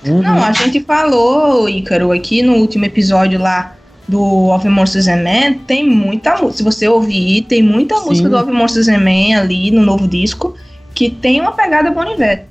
Uhum. Não, a gente falou, Ícaro, aqui no último episódio lá do Of Monsters and Men, tem muita música. Se você ouvir, tem muita Sim. música do Of Monsters and Men ali no novo disco que tem uma pegada Bon Iver.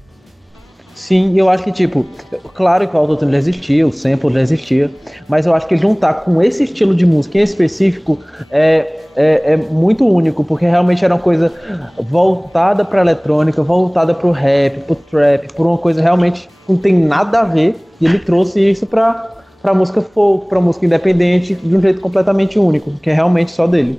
Sim, eu acho que, tipo, claro que o autotune já existia, o sample já existia, mas eu acho que juntar com esse estilo de música em específico é, é, é muito único, porque realmente era uma coisa voltada pra eletrônica, voltada pro rap, pro trap, por uma coisa realmente que não tem nada a ver, e ele trouxe isso pra, pra música folk, pra música independente, de um jeito completamente único, que é realmente só dele.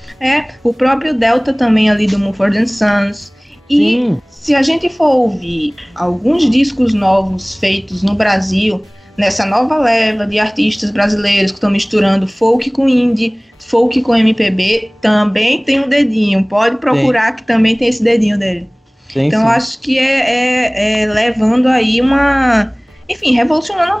É, o próprio Delta também ali do Mumford Sons. E Sim. se a gente for ouvir alguns discos novos feitos no Brasil, nessa nova leva de artistas brasileiros que estão misturando folk com indie, folk com MPB, também tem um dedinho. Pode procurar que também tem esse dedinho dele. Tem Então sim. acho que é, é- é levando aí uma. Enfim, revolucionando a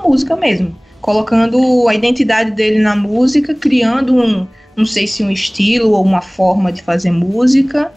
música mesmo. Colocando a identidade dele na música, criando um. Não sei se um estilo ou uma forma de fazer música.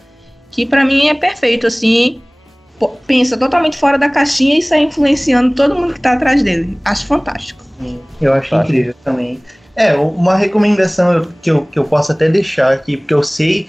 Que pra mim é perfeito, assim. Pensa totalmente fora da caixinha e sai influenciando todo mundo que tá atrás dele. Acho fantástico. Eu acho Tá. incrível também. É, uma recomendação que eu, que eu posso até deixar aqui, porque eu sei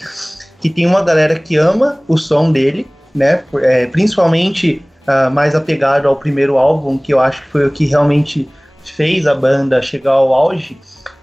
que tem uma galera que ama o som dele, né? é, principalmente ah, mais apegado ao primeiro álbum, que eu acho que foi o que realmente fez a banda chegar ao auge.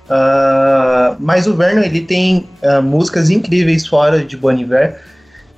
Ah, mas o Vernon ele tem ah, músicas incríveis fora de Bon Iver,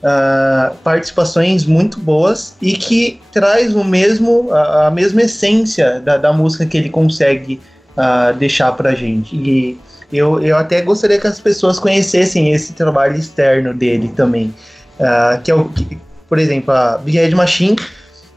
ah, participações muito boas e que traz o mesmo a, a mesma essência da, da música que ele consegue ah, deixar pra gente. E eu, eu até gostaria que as pessoas conhecessem esse trabalho externo dele também. Ah, que é o que, por exemplo, a Big Head Machine.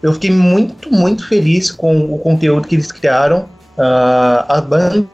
Eu fiquei muito, muito feliz com o conteúdo que eles criaram. A banda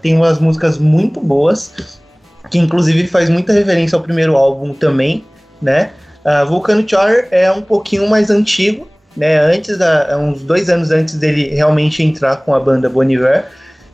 tem umas músicas muito boas, que inclusive faz muita referência ao primeiro álbum também, né? Ah, Volcano Char é um pouquinho mais antigo, né? Antes da, uns dois anos antes dele realmente entrar com a banda Bon Iver.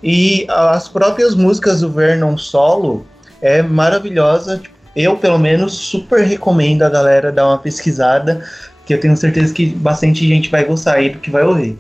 E as próprias músicas do Vernon solo é maravilhosa. Tipo, Eu, pelo menos, super recomendo a galera dar uma pesquisada, que eu tenho certeza que bastante gente vai gostar aí do que vai ouvir.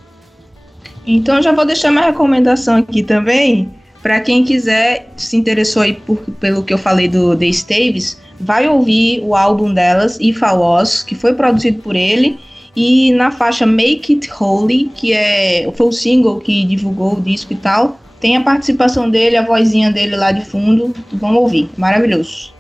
Então já vou deixar minha recomendação aqui também. Pra quem quiser, se interessou aí por- pelo que eu falei do The Staves, vai ouvir o álbum delas, If I Was, que foi produzido por ele. E na faixa Make It Holy, que é, foi o single que divulgou o disco e tal, tem a participação dele, a vozinha dele lá de fundo. Vamos ouvir, maravilhoso.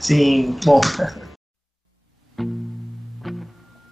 Sim, bom,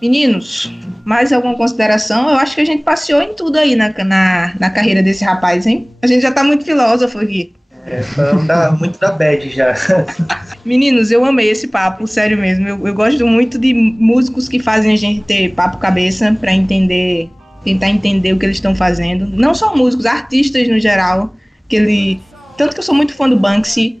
Meninos, mais alguma consideração? Eu acho que a gente passeou em tudo aí na, na, na carreira desse rapaz, hein? A gente já tá muito filósofo aqui. é, falando da- muito da bad já. Meninos, eu amei esse papo, sério mesmo. Eu, eu gosto muito de músicos que fazem a gente ter papo cabeça pra entender, tentar entender o que eles estão fazendo. Não só músicos, artistas no geral. Que ele, tanto que eu sou muito fã do Banksy.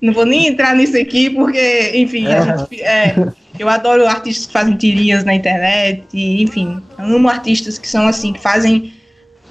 Não vou nem entrar nisso aqui porque, enfim, a gente, é, eu adoro artistas que fazem tirinhas na internet, e, enfim, amo artistas que são assim, que fazem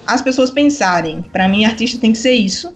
as pessoas pensarem. Pra mim, artista tem que ser isso.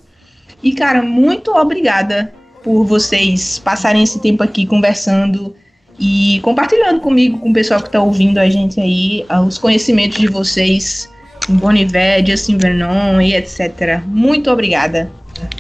E, cara, muito obrigada por vocês passarem esse tempo aqui conversando e compartilhando comigo, com o pessoal que tá ouvindo a gente aí, ah, os conhecimentos de vocês em Bon Iver, Justin Vernon e etc. Muito obrigada.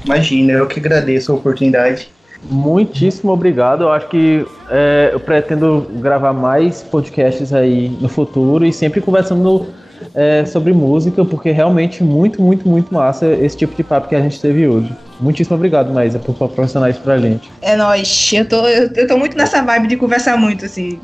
Imagina, eu que agradeço a oportunidade. Muitíssimo obrigado. Eu acho que é, eu pretendo gravar mais podcasts aí no futuro e sempre conversando é, sobre música, porque realmente muito, muito, muito massa esse tipo de papo que a gente teve hoje. Muitíssimo obrigado, Maísa, por proporcionar isso pra gente. É nóis. Eu tô, eu, eu tô muito nessa vibe de conversar muito, assim.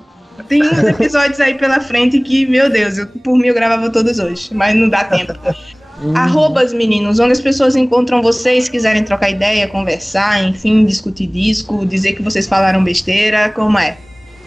Tem uns episódios aí pela frente que, meu Deus, eu, por mim eu gravava todos hoje, mas não dá tempo. Arrobas, meninos, onde as pessoas encontram vocês, quiserem trocar ideia, conversar, enfim, discutir disco, dizer que vocês falaram besteira, como é?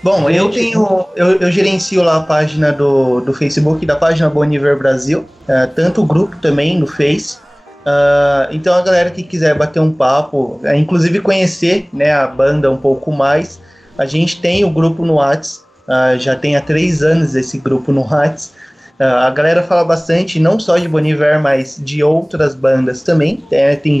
Bom, eu tenho. Eu, eu gerencio lá a página do, do Facebook, da página Boniver Brasil, é, tanto o grupo também no Face. Ah, então a galera que quiser bater um papo, é, inclusive conhecer né, a banda um pouco mais, a gente tem o grupo no Whats, ah, já tem há três anos esse grupo no Whats. Ah, a galera fala bastante, não só de Boniver, mas de outras bandas também. É, tem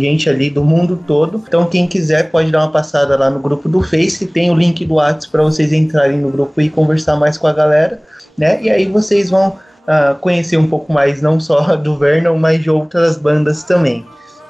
gente ali do mundo todo. Então, quem quiser pode dar uma passada lá no grupo do Face. Tem o link do WhatsApp para vocês entrarem no grupo e conversar mais com a galera. Né? E aí vocês vão ah, conhecer um pouco mais, não só do Vernon, mas de outras bandas também.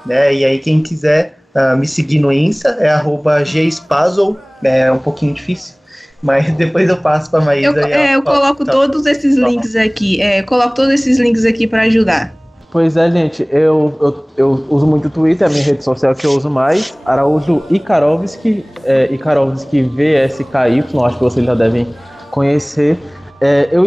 Né? E aí, quem quiser ah, me seguir no Insta é arroba gspazzle. É um pouquinho difícil. Mas depois eu passo pra Maísa. Eu, e ela é, eu coloco tá. todos esses links aqui. É, eu coloco todos esses links aqui pra ajudar. Pois é, gente, eu, eu, eu uso muito o Twitter, é a minha rede social que eu uso mais. Araújo Ikarovski, é, Ikarovski VSKY, acho que vocês já devem conhecer. É, eu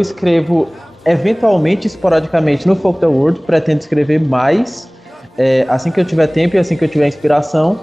escrevo eventualmente, esporadicamente no Folk the World, pretendo escrever mais. é, assim que eu tiver tempo e assim que eu tiver inspiração.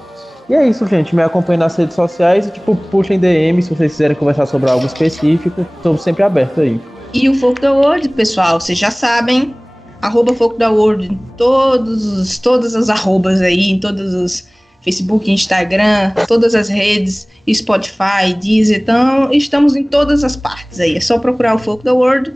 E é isso, gente. Me acompanhem nas redes sociais e, tipo, puxem DM se vocês quiserem conversar sobre algo específico. Estou sempre aberto aí. E o Foco da World, pessoal, vocês já sabem. Arroba Foco da World em todos os, todas as arrobas aí, em todos os Facebook, Instagram, todas as redes, Spotify, Deezer. Então, estamos em todas as partes aí. É só procurar o Foco da World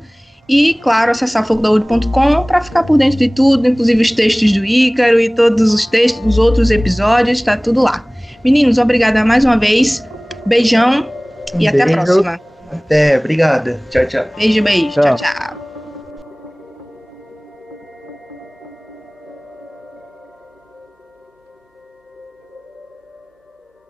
e, claro, acessar focodaúde.com para ficar por dentro de tudo, inclusive os textos do Ícaro e todos os textos dos outros episódios, está tudo lá. Meninos, obrigada mais uma vez. Beijão e até a próxima. Até, obrigada. Tchau, tchau. Beijo, beijo. Tchau. tchau. tchau.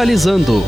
Focalizando.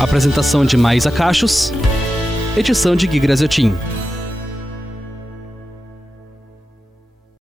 Apresentação de Maísa Cachos. Edição de Gui Graziotin.